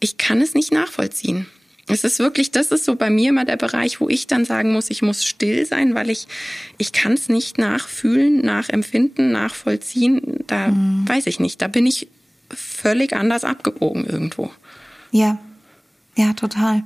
ich kann es nicht nachvollziehen. Es ist wirklich, das ist so bei mir immer der Bereich, wo ich dann sagen muss, ich muss still sein, weil ich, ich kann es nicht nachfühlen, nachempfinden, nachvollziehen. Da mhm. weiß ich nicht. Da bin ich völlig anders abgebogen irgendwo. Ja, ja, total.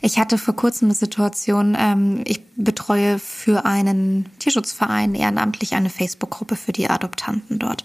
Ich hatte vor kurzem eine Situation, ähm, ich betreue für einen Tierschutzverein ehrenamtlich eine Facebook-Gruppe für die Adoptanten dort.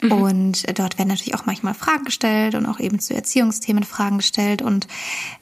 Mhm. Und dort werden natürlich auch manchmal Fragen gestellt und auch eben zu Erziehungsthemen Fragen gestellt. Und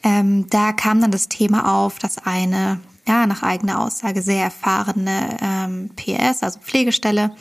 ähm, da kam dann das Thema auf, dass eine ja, nach eigener Aussage sehr erfahrene ähm, PS, also Pflegestelle,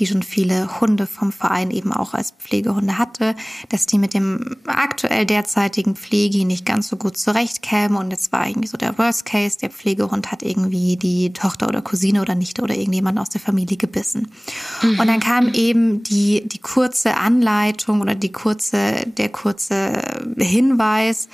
die schon viele Hunde vom Verein eben auch als Pflegehunde hatte, dass die mit dem aktuell derzeitigen Pflege nicht ganz so gut zurechtkäme und jetzt war irgendwie so der Worst Case, der Pflegehund hat irgendwie die Tochter oder Cousine oder Nichte oder irgendjemand aus der Familie gebissen. Mhm. Und dann kam eben die, die kurze Anleitung oder die kurze, der kurze Hinweis,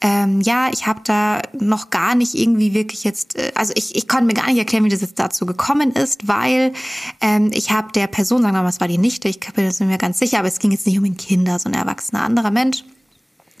ähm, ja, ich habe da noch gar nicht irgendwie wirklich jetzt jetzt, äh, also ich, ich konnte mir gar nicht erklären, wie das jetzt dazu gekommen ist, weil ähm, ich habe der Person, sagen wir mal, es war die Nichte, ich bin mir ganz sicher, aber es ging jetzt nicht um ein Kinder, so ein erwachsener anderer Mensch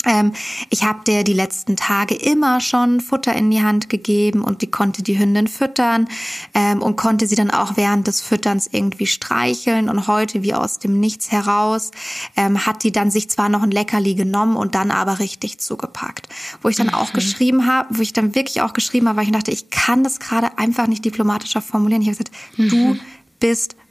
Ähm, ich habe der die letzten Tage immer schon Futter in die Hand gegeben und die konnte die Hündin füttern ähm, und konnte sie dann auch während des Fütterns irgendwie streicheln. Und heute, wie aus dem Nichts heraus, ähm, hat die dann sich zwar noch ein Leckerli genommen und dann aber richtig zugepackt. Wo ich dann mhm. auch geschrieben habe, wo ich dann wirklich auch geschrieben habe, weil ich dachte, ich kann das gerade einfach nicht diplomatischer formulieren. Ich habe gesagt, mhm. du bist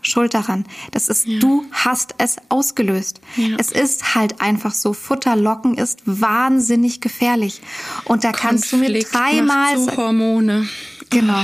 schuld daran. Das ist, ja. du hast es ausgelöst. Ja. Es ist halt einfach so. Futterlocken ist wahnsinnig gefährlich. Und da Konflikt kannst du mir dreimal. So Hormone. Genau.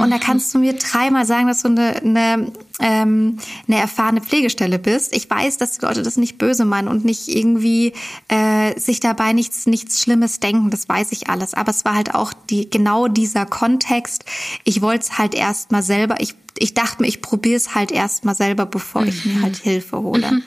Und da kannst du mir dreimal sagen, dass du eine, eine, ähm, eine erfahrene Pflegestelle bist. Ich weiß, dass die Leute das nicht böse meinen und nicht irgendwie äh, sich dabei nichts, nichts Schlimmes denken. Das weiß ich alles. Aber es war halt auch die, genau dieser Kontext. Ich wollte es halt erst mal selber. Ich ich dachte mir, ich probiere es halt erst mal selber, bevor ich mir halt Hilfe hole.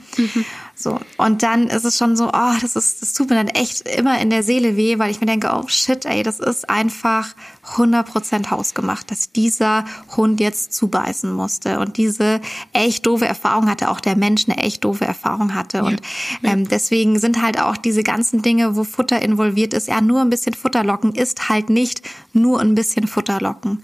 So. Und dann ist es schon so, oh, das ist, das tut mir dann echt immer in der Seele weh, weil ich mir denke, oh shit, ey, das ist einfach 100% hausgemacht, dass dieser Hund jetzt zubeißen musste und diese echt doofe Erfahrung hatte, auch der Mensch eine echt doofe Erfahrung hatte. Ja. Und ähm, deswegen sind halt auch diese ganzen Dinge, wo Futter involviert ist, ja, nur ein bisschen Futterlocken ist halt nicht nur ein bisschen Futterlocken.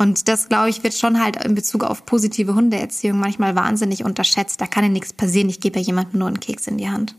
Und das, glaube ich, wird schon halt in Bezug auf positive Hundeerziehung manchmal wahnsinnig unterschätzt. Da kann ja nichts passieren. Ich gebe ja jemandem nur einen Keks in die Hand.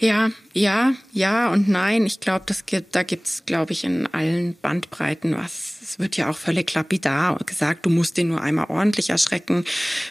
Ja, ja, ja und nein. Ich glaube, das gibt, da gibt's, glaube ich, in allen Bandbreiten was. Es wird ja auch völlig lapidar gesagt, du musst den nur einmal ordentlich erschrecken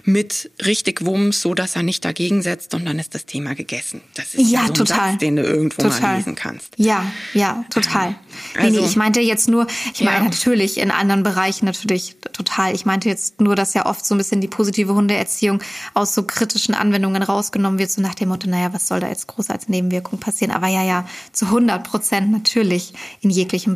mit richtig Wumms, so dass er nicht dagegen setzt und dann ist das Thema gegessen. Das ist ja, ja so total. Satz, den du irgendwo total. mal lesen kannst. Ja, ja, total. Also, nee, nee, ich meinte jetzt nur, ich meine ja. natürlich in anderen Bereichen natürlich total. Ich meinte jetzt nur, dass ja oft so ein bisschen die positive Hundeerziehung aus so kritischen Anwendungen rausgenommen wird, so nach dem Motto, naja, was soll da jetzt groß als Nebenwirkung passieren? Aber ja, ja, zu 100 Prozent natürlich in jeglichen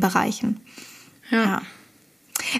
Bereichen. ja. ja.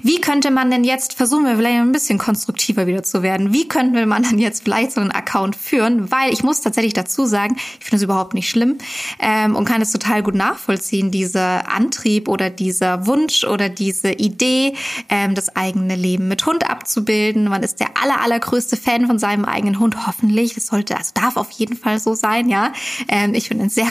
Wie könnte man denn jetzt, versuchen wir vielleicht ein bisschen konstruktiver wieder zu werden, wie könnte man dann jetzt vielleicht so einen Account führen? Weil ich muss tatsächlich dazu sagen, ich finde es überhaupt nicht schlimm ähm, und kann es total gut nachvollziehen, dieser Antrieb oder dieser Wunsch oder diese Idee, ähm, das eigene Leben mit Hund abzubilden. Man ist der aller, allergrößte Fan von seinem eigenen Hund, hoffentlich. Das sollte, also darf auf jeden Fall so sein, ja. Ähm, ich bin ein sehr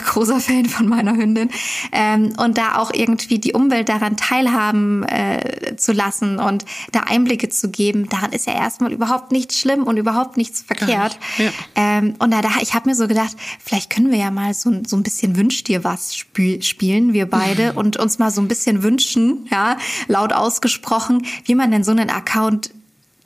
großer Fan von meiner Hündin. Ähm, und da auch irgendwie die Umwelt daran teilhaben äh, zu lassen und da Einblicke zu geben, daran ist ja erstmal überhaupt nichts schlimm und überhaupt nichts verkehrt. Ja. Ähm, und da, ich habe mir so gedacht, vielleicht können wir ja mal so, so ein bisschen Wünsch dir was spiel, spielen, wir beide, mhm. und uns mal so ein bisschen wünschen, ja, laut ausgesprochen, wie man denn so einen Account,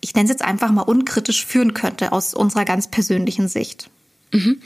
ich nenne es jetzt einfach mal unkritisch führen könnte, aus unserer ganz persönlichen Sicht. Mhm.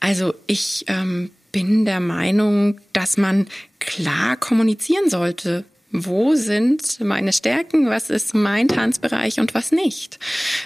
Also ich ähm, bin der Meinung, dass man klar kommunizieren sollte, wo sind meine Stärken, was ist mein Tanzbereich und was nicht.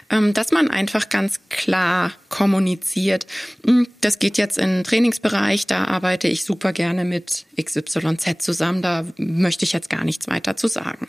Ähm, dass man einfach ganz klar kommuniziert. Hm, das geht jetzt in den Trainingsbereich, da arbeite ich super gerne mit XYZ zusammen, da möchte ich jetzt gar nichts weiter zu sagen.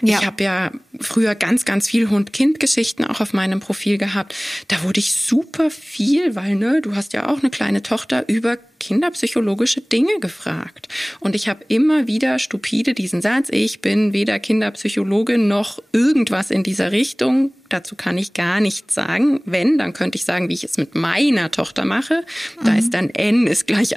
Ja. Ich habe ja früher ganz, ganz viel Hund-Kind-Geschichten auch auf meinem Profil gehabt. Da wurde ich super viel, weil ne, du hast ja auch eine kleine Tochter über kinderpsychologische Dinge gefragt. Und ich habe immer wieder stupide diesen Satz, ich bin weder Kinderpsychologin noch irgendwas in dieser Richtung. Dazu kann ich gar nichts sagen. Wenn, dann könnte ich sagen, wie ich es mit meiner Tochter mache. Da mhm. ist dann N ist gleich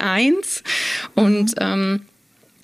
eins. Und mhm. ähm,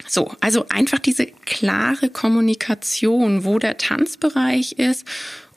so, also einfach diese klare Kommunikation, wo der Tanzbereich ist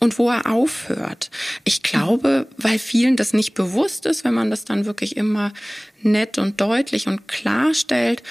und wo er aufhört. Ich glaube, weil vielen das nicht bewusst ist, wenn man das dann wirklich immer nett und deutlich und klar stellt,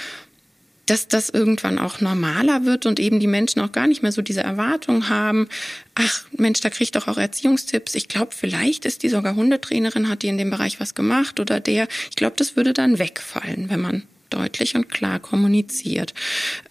dass das irgendwann auch normaler wird und eben die Menschen auch gar nicht mehr so diese Erwartung haben, ach Mensch, da kriegt doch auch Erziehungstipps. Ich glaube, vielleicht ist die sogar Hundetrainerin, hat die in dem Bereich was gemacht oder der. Ich glaube, das würde dann wegfallen, wenn man deutlich und klar kommuniziert.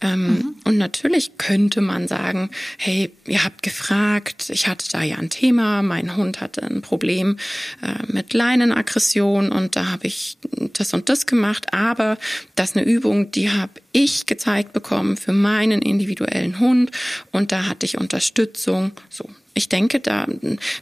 Ähm, mhm. Und natürlich könnte man sagen, hey, ihr habt gefragt, ich hatte da ja ein Thema, mein Hund hatte ein Problem äh, mit Leinenaggression und da habe ich das und das gemacht, aber das ist eine Übung, die habe ich gezeigt bekommen für meinen individuellen Hund und da hatte ich Unterstützung. So, ich denke, da,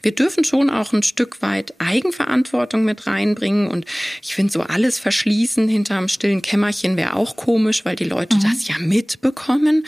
wir dürfen schon auch ein Stück weit Eigenverantwortung mit reinbringen. Und ich finde, so alles verschließen hinterm stillen Kämmerchen wäre auch komisch, weil die Leute mhm. das ja mitbekommen.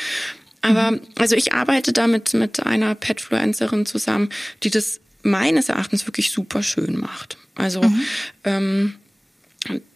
Aber, mhm. also ich arbeite da mit, mit einer Petfluencerin zusammen, die das meines Erachtens wirklich super schön macht. Also, mhm. ähm,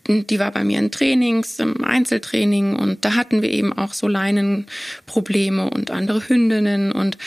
die war bei mir in Trainings, im Einzeltraining und da hatten wir eben auch so Leinenprobleme und andere Hündinnen und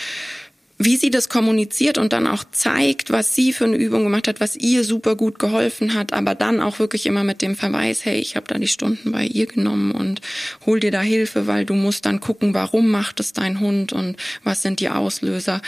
wie sie das kommuniziert und dann auch zeigt, was sie für eine Übung gemacht hat, was ihr super gut geholfen hat, aber dann auch wirklich immer mit dem Verweis, hey, ich habe da die Stunden bei ihr genommen und hol dir da Hilfe, weil du musst dann gucken, warum macht es dein Hund und was sind die Auslöser.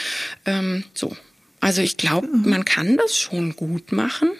Ähm, so. Also ich glaube, mhm. man kann das schon gut machen.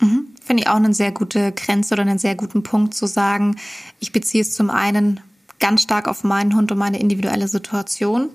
Mhm. Finde ich auch eine sehr gute Grenze oder einen sehr guten Punkt zu sagen, ich beziehe es zum einen ganz stark auf meinen Hund und meine individuelle Situation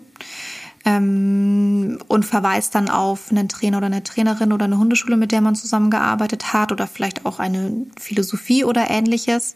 ähm, und verweist dann auf einen Trainer oder eine Trainerin oder eine Hundeschule, mit der man zusammengearbeitet hat oder vielleicht auch eine Philosophie oder ähnliches.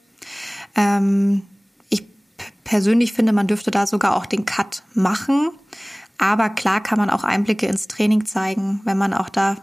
Ähm, ich persönlich finde, man dürfte da sogar auch den Cut machen. Aber klar kann man auch Einblicke ins Training zeigen, wenn man auch da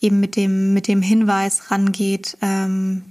eben mit dem, mit dem Hinweis rangeht, ähm,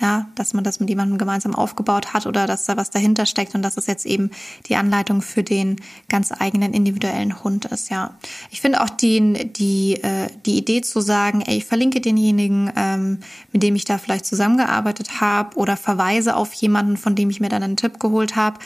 ja, dass man das mit jemandem gemeinsam aufgebaut hat oder dass da was dahinter steckt und dass es jetzt eben die Anleitung für den ganz eigenen individuellen Hund ist, ja. Ich finde auch die, die, äh, die Idee zu sagen, ey, ich verlinke denjenigen, ähm, mit dem ich da vielleicht zusammengearbeitet habe oder verweise auf jemanden, von dem ich mir dann einen Tipp geholt habe,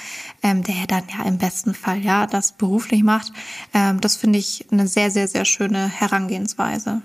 ähm, der dann ja im besten Fall ja das beruflich macht. Ähm, das finde ich eine sehr, sehr, sehr schöne Herangehensweise.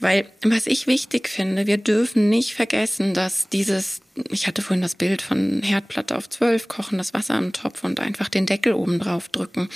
Weil was ich wichtig finde, wir dürfen nicht vergessen, dass dieses, ich hatte vorhin das Bild von Herdplatte auf 12, kochen das Wasser im Topf und einfach den Deckel oben drauf drücken.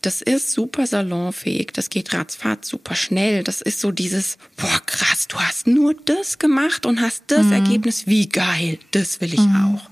Das ist super salonfähig, das geht ratzfatz super schnell. Das ist so dieses, boah krass, du hast nur das gemacht und hast das mhm. Ergebnis, wie geil, das will ich mhm. auch.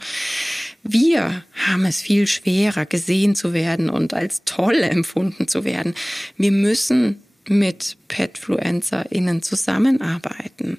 Wir haben es viel schwerer, gesehen zu werden und als toll empfunden zu werden. Wir müssen mit PetfluencerInnen zusammenarbeiten,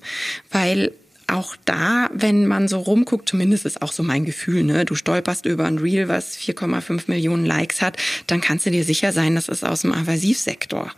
weil auch da, wenn man so rumguckt, zumindest ist auch so mein Gefühl, ne, du stolperst über ein Reel, was 4,5 Millionen Likes hat, dann kannst du dir sicher sein, das ist aus dem Aversivsektor.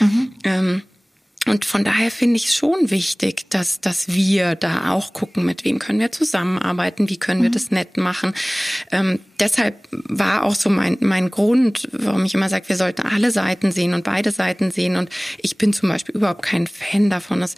Mhm. Ähm, und von daher finde ich es schon wichtig, dass, dass wir da auch gucken, mit wem können wir zusammenarbeiten, wie können wir mhm. das nett machen. Ähm, deshalb war auch so mein, mein Grund, warum ich immer sage, wir sollten alle Seiten sehen und beide Seiten sehen. Und ich bin zum Beispiel überhaupt kein Fan davon, dass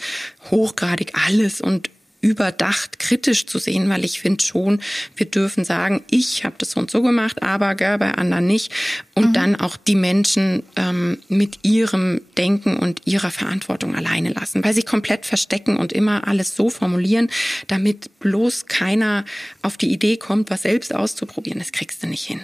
hochgradig alles und überdacht kritisch zu sehen, weil ich finde schon, wir dürfen sagen, ich habe das so und so gemacht, aber gell, bei anderen nicht. Und mhm. dann auch die Menschen ähm, mit ihrem Denken und ihrer Verantwortung alleine lassen, weil sie komplett verstecken und immer alles so formulieren, damit bloß keiner auf die Idee kommt, was selbst auszuprobieren. Das kriegst du nicht hin.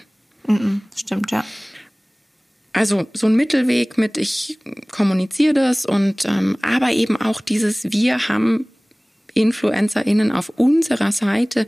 Mhm, stimmt, ja. Also so ein Mittelweg mit ich kommuniziere das und ähm, aber eben auch dieses wir haben InfluencerInnen auf unserer Seite,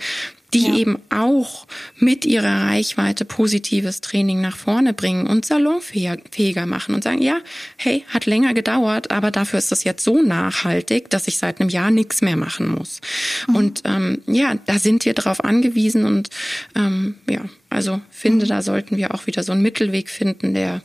die ja. eben auch mit ihrer Reichweite positives Training nach vorne bringen und salonfähiger machen und sagen, ja, hey, hat länger gedauert, aber dafür ist das jetzt so nachhaltig, dass ich seit einem Jahr nichts mehr machen muss. Mhm. Und ähm, ja, da sind wir drauf angewiesen und ähm, ja, also finde, mhm. da sollten wir auch wieder so einen Mittelweg finden, der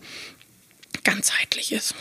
ganzheitlich ist.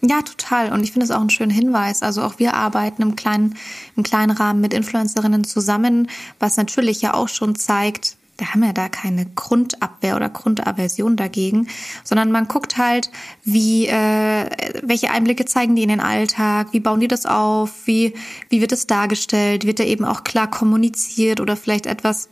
Ja, total. Und ich finde es auch einen schönen Hinweis. Also auch wir arbeiten im kleinen, im kleinen Rahmen mit Influencerinnen zusammen, was natürlich ja auch schon zeigt, da haben wir da keine Grundabwehr oder Grundaversion dagegen, sondern man guckt halt, wie, äh, welche Einblicke zeigen die in den Alltag, wie bauen die das auf, wie, wie wird es dargestellt, wird da eben auch klar kommuniziert oder vielleicht etwas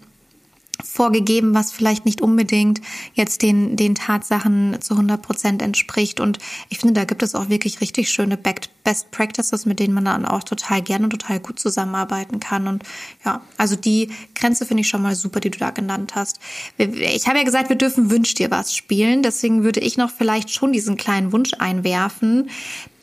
vorgegeben, was vielleicht nicht unbedingt jetzt den, den Tatsachen zu 100 Prozent entspricht. Und ich finde, da gibt es auch wirklich richtig schöne Best Practices, mit denen man dann auch total gerne und total gut zusammenarbeiten kann. Und ja, also die Grenze finde ich schon mal super, die du da genannt hast. Ich habe ja gesagt, wir dürfen Wünsch dir was spielen. Deswegen würde ich noch vielleicht schon diesen kleinen Wunsch einwerfen,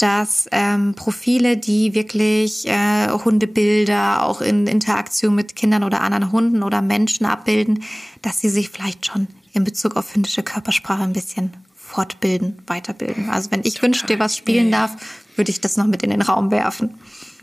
dass ähm, Profile, die wirklich äh, Hundebilder auch in Interaktion mit Kindern oder anderen Hunden oder Menschen abbilden, dass sie sich vielleicht schon in Bezug auf hündische Körpersprache ein bisschen fortbilden, weiterbilden. Also wenn ich wünsche dir was spielen ja. darf, würde ich das noch mit in den Raum werfen.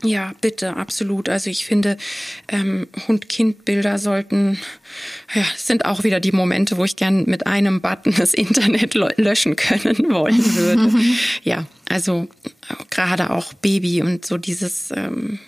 Ja, bitte, absolut. Also ich finde, ähm, Hund-Kind-Bilder sollten, ja, sind auch wieder die Momente, wo ich gern mit einem Button das Internet löschen können wollen würde. ja, also gerade auch Baby und so dieses, ähm,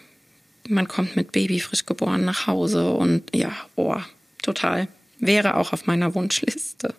man kommt mit Baby frisch geboren nach Hause und ja, oh, total. Wäre auch auf meiner Wunschliste.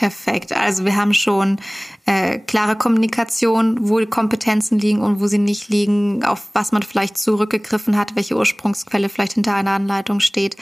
Perfekt. Also wir haben schon äh, klare Kommunikation, wo Kompetenzen liegen und wo sie nicht liegen, auf was man vielleicht zurückgegriffen hat, welche Ursprungsquelle vielleicht hinter einer Anleitung steht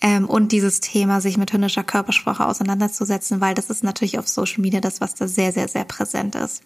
ähm, und dieses Thema, sich mit hündischer Körpersprache auseinanderzusetzen, weil das ist natürlich auf Social Media das, was da sehr, sehr, sehr präsent ist.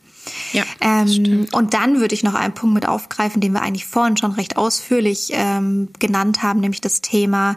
Ja, ähm, und dann würde ich noch einen Punkt mit aufgreifen, den wir eigentlich vorhin schon recht ausführlich ähm, genannt haben, nämlich das Thema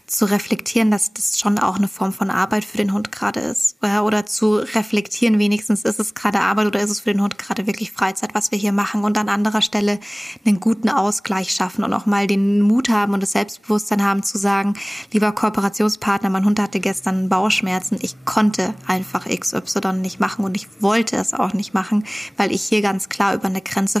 zu reflektieren, dass das schon auch eine Form von Arbeit für den Hund gerade ist. Oder, oder zu reflektieren, wenigstens ist es gerade Arbeit oder ist es für den Hund gerade wirklich Freizeit, was wir hier machen und an anderer Stelle einen guten Ausgleich schaffen und auch mal den Mut haben und das Selbstbewusstsein haben zu sagen, lieber Kooperationspartner, mein Hund hatte gestern Bauchschmerzen, ich konnte einfach XY nicht machen und ich wollte es auch nicht machen, weil ich hier ganz klar über eine Grenze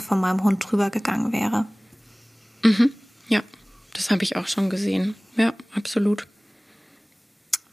von meinem Hund drüber gegangen wäre. Mhm. Ja, das habe ich auch schon gesehen. Ja, absolut.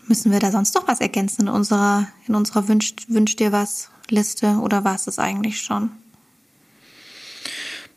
Müssen wir da sonst noch was ergänzen in unserer, in unserer Wünsch, Wünsch dir was Liste oder war es das eigentlich schon?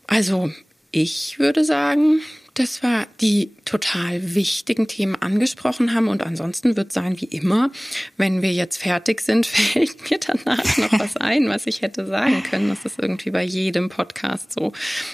Also, ich würde sagen, dass wir die total wichtigen Themen angesprochen haben. Und ansonsten wird sein wie immer, wenn wir jetzt fertig sind, fällt mir danach noch was ein, was ich hätte sagen können. Das ist irgendwie bei jedem Podcast so.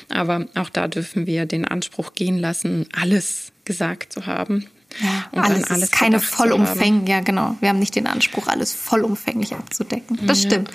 Aber auch da dürfen wir den Anspruch gehen lassen, alles gesagt zu haben. Ja, alles, alles ist keine vollumfänglich, ja genau. Wir haben nicht den Anspruch, alles vollumfänglich abzudecken. Das ja. stimmt.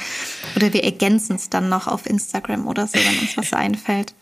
Oder wir ergänzen es dann noch auf Instagram oder so, wenn uns was einfällt.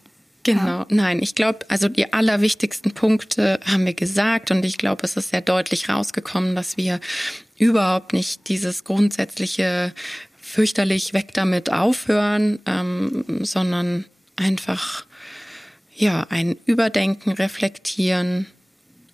Genau, ja. nein, ich glaube, also die allerwichtigsten Punkte haben wir gesagt und ich glaube, es ist sehr deutlich rausgekommen, dass wir überhaupt nicht dieses grundsätzliche fürchterlich weg damit aufhören, ähm, sondern einfach ja ein Überdenken, reflektieren,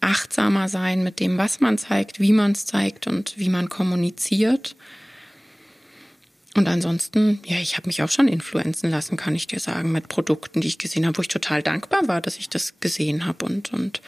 achtsamer sein mit dem, was man zeigt, wie man es zeigt und wie man kommuniziert. Und ansonsten, ja, ich habe mich auch schon influenzen lassen, kann ich dir sagen, mit Produkten, die ich gesehen habe, wo ich total dankbar war, dass ich das gesehen habe und, und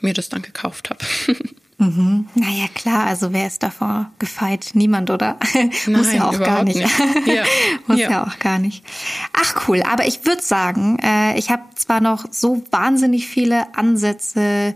mir das dann gekauft habe. Mhm. Naja, klar, also wer ist davor gefeit? Niemand, oder? Muss ja auch gar nicht. nicht. Ja. Muss ja. ja. auch gar nicht. Ach cool, aber ich würde sagen, äh, ich habe zwar noch so wahnsinnig viele Ansätze,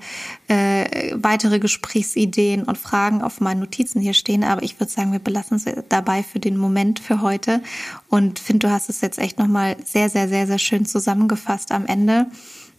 äh, weitere Gesprächsideen und Fragen auf meinen Notizen hier stehen, aber ich würde sagen, wir belassen es dabei für den Moment für heute und finde, du hast es jetzt echt nochmal sehr, sehr, sehr, sehr schön zusammengefasst am Ende.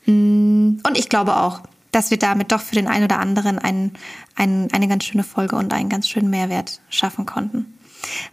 Mm, und ich glaube auch, dass wir damit doch für den einen oder anderen ein, ein, eine ganz schöne Folge und einen ganz schönen Mehrwert schaffen konnten.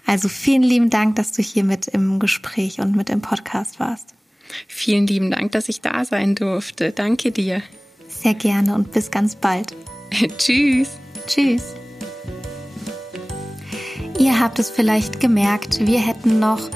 Also vielen lieben Dank, dass du hier mit im Gespräch und mit im Podcast warst. Vielen lieben Dank, dass ich da sein durfte. Danke dir. Sehr gerne und bis ganz bald. Tschüss. Tschüss. Ihr habt es vielleicht gemerkt, wir hätten noch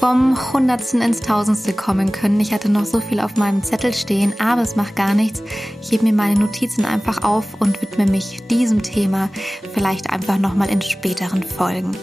vom Hundertsten ins Tausendste kommen können. Ich hatte noch so viel auf meinem Zettel stehen, aber es macht gar nichts. Ich hebe mir meine Notizen einfach auf und widme mich diesem Thema vielleicht einfach nochmal in späteren Folgen.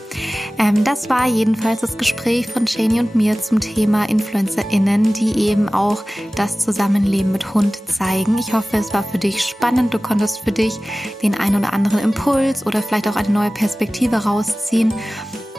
Ähm, das war jedenfalls das Gespräch von Shani und mir zum Thema InfluencerInnen, die eben auch das Zusammenleben mit Hund zeigen. Ich hoffe, es war für dich spannend. Du konntest für dich den einen oder anderen Impuls oder vielleicht auch eine neue Perspektive rausziehen.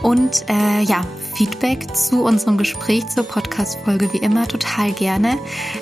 Und äh, ja, Feedback zu unserem Gespräch zur Podcast-Folge wie immer total gerne.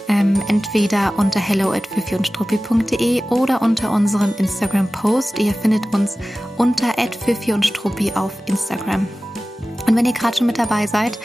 Ähm, entweder unter hello at und oder unter unserem Instagram-Post. Ihr findet uns unter at und struppi auf Instagram. Und wenn ihr gerade schon mit dabei seid,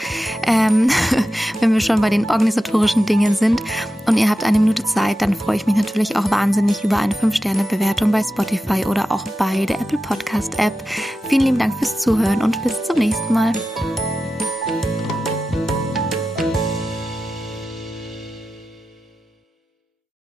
ähm, wenn wir schon bei den organisatorischen Dingen sind und ihr habt eine Minute Zeit, dann freue ich mich natürlich auch wahnsinnig über eine 5-Sterne-Bewertung bei Spotify oder auch bei der Apple Podcast App. Vielen lieben Dank fürs Zuhören und bis zum nächsten Mal.